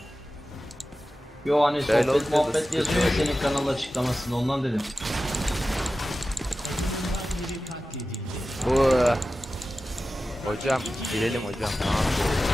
Yo hani Böyle sohbet da muhabbet sıkıntı yazıyor ya senin kanal açıklamasında ondan dedim. Bu Hocam girelim hocam. Tamam. User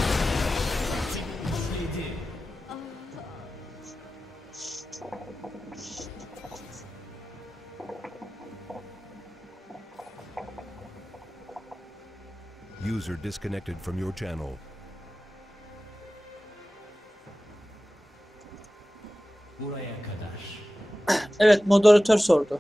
disconnected from your channel. Buraya kadar. Evet moderatör sordu.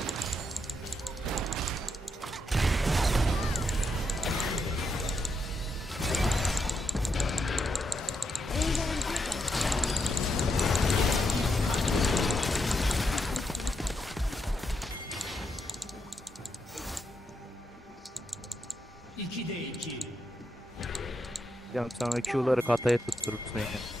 Sonra Q'ları kataya tutturursun yani.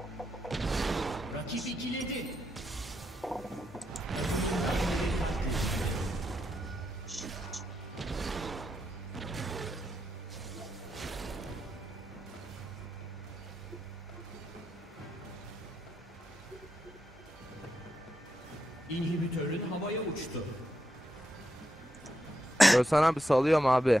Özhan abi salıyorum abi.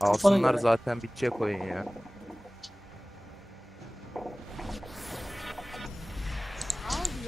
Alsınlar göre. zaten bitecek oyun ya.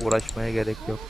Uğraşmaya gerek yok.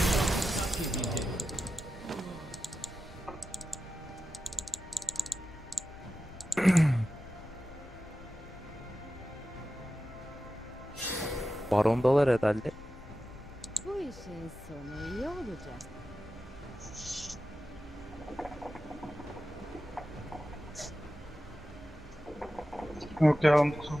Devam sonra.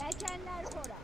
Yelkenler fora.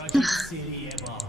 Rakip seriye bağladı.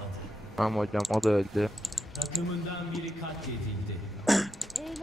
Tamam hocam o da öldü. Takımından biri katledildi.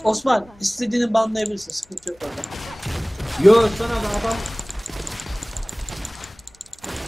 Osman istediğini banlayabilirsin. Sıkıntı yok orada. Yo sana da adam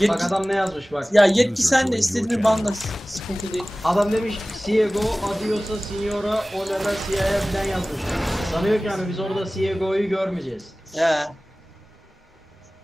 Yetki- Bak adam ne yazmış bak. Ya yetki sen de istediğini banla. Sıkıntı değil. Adam demiş Ciego, Adiosa, Signora, Olera, Sia'ya falan yazmış. Sanıyor ki hani biz orada Ciego'yu görmeyeceğiz. He.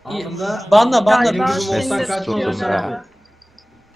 Anında Banla, banla. Benim gibi moddan Sinir- abi.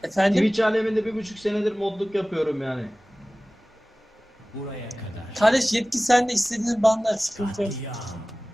Efendim? Twitch aleminde bir buçuk senedir modluk yapıyorum yani. Buraya kadar. Kardeş yetki sen de istediğini banla. Sıkıntı yok.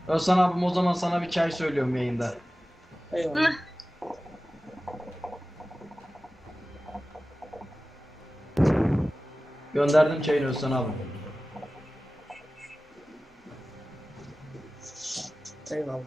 Özhan abim o zaman sana bir çay söylüyorum yayında. Eyvallah. Gönderdim çayını Özhan abi. Eyvallah.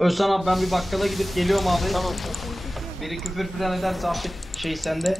Özhan abi ben bir bakkala gidip geliyorum abi. Tamam. Biri küfür falan ederse artık şey sende.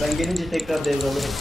Ben gelince tekrar devralırım.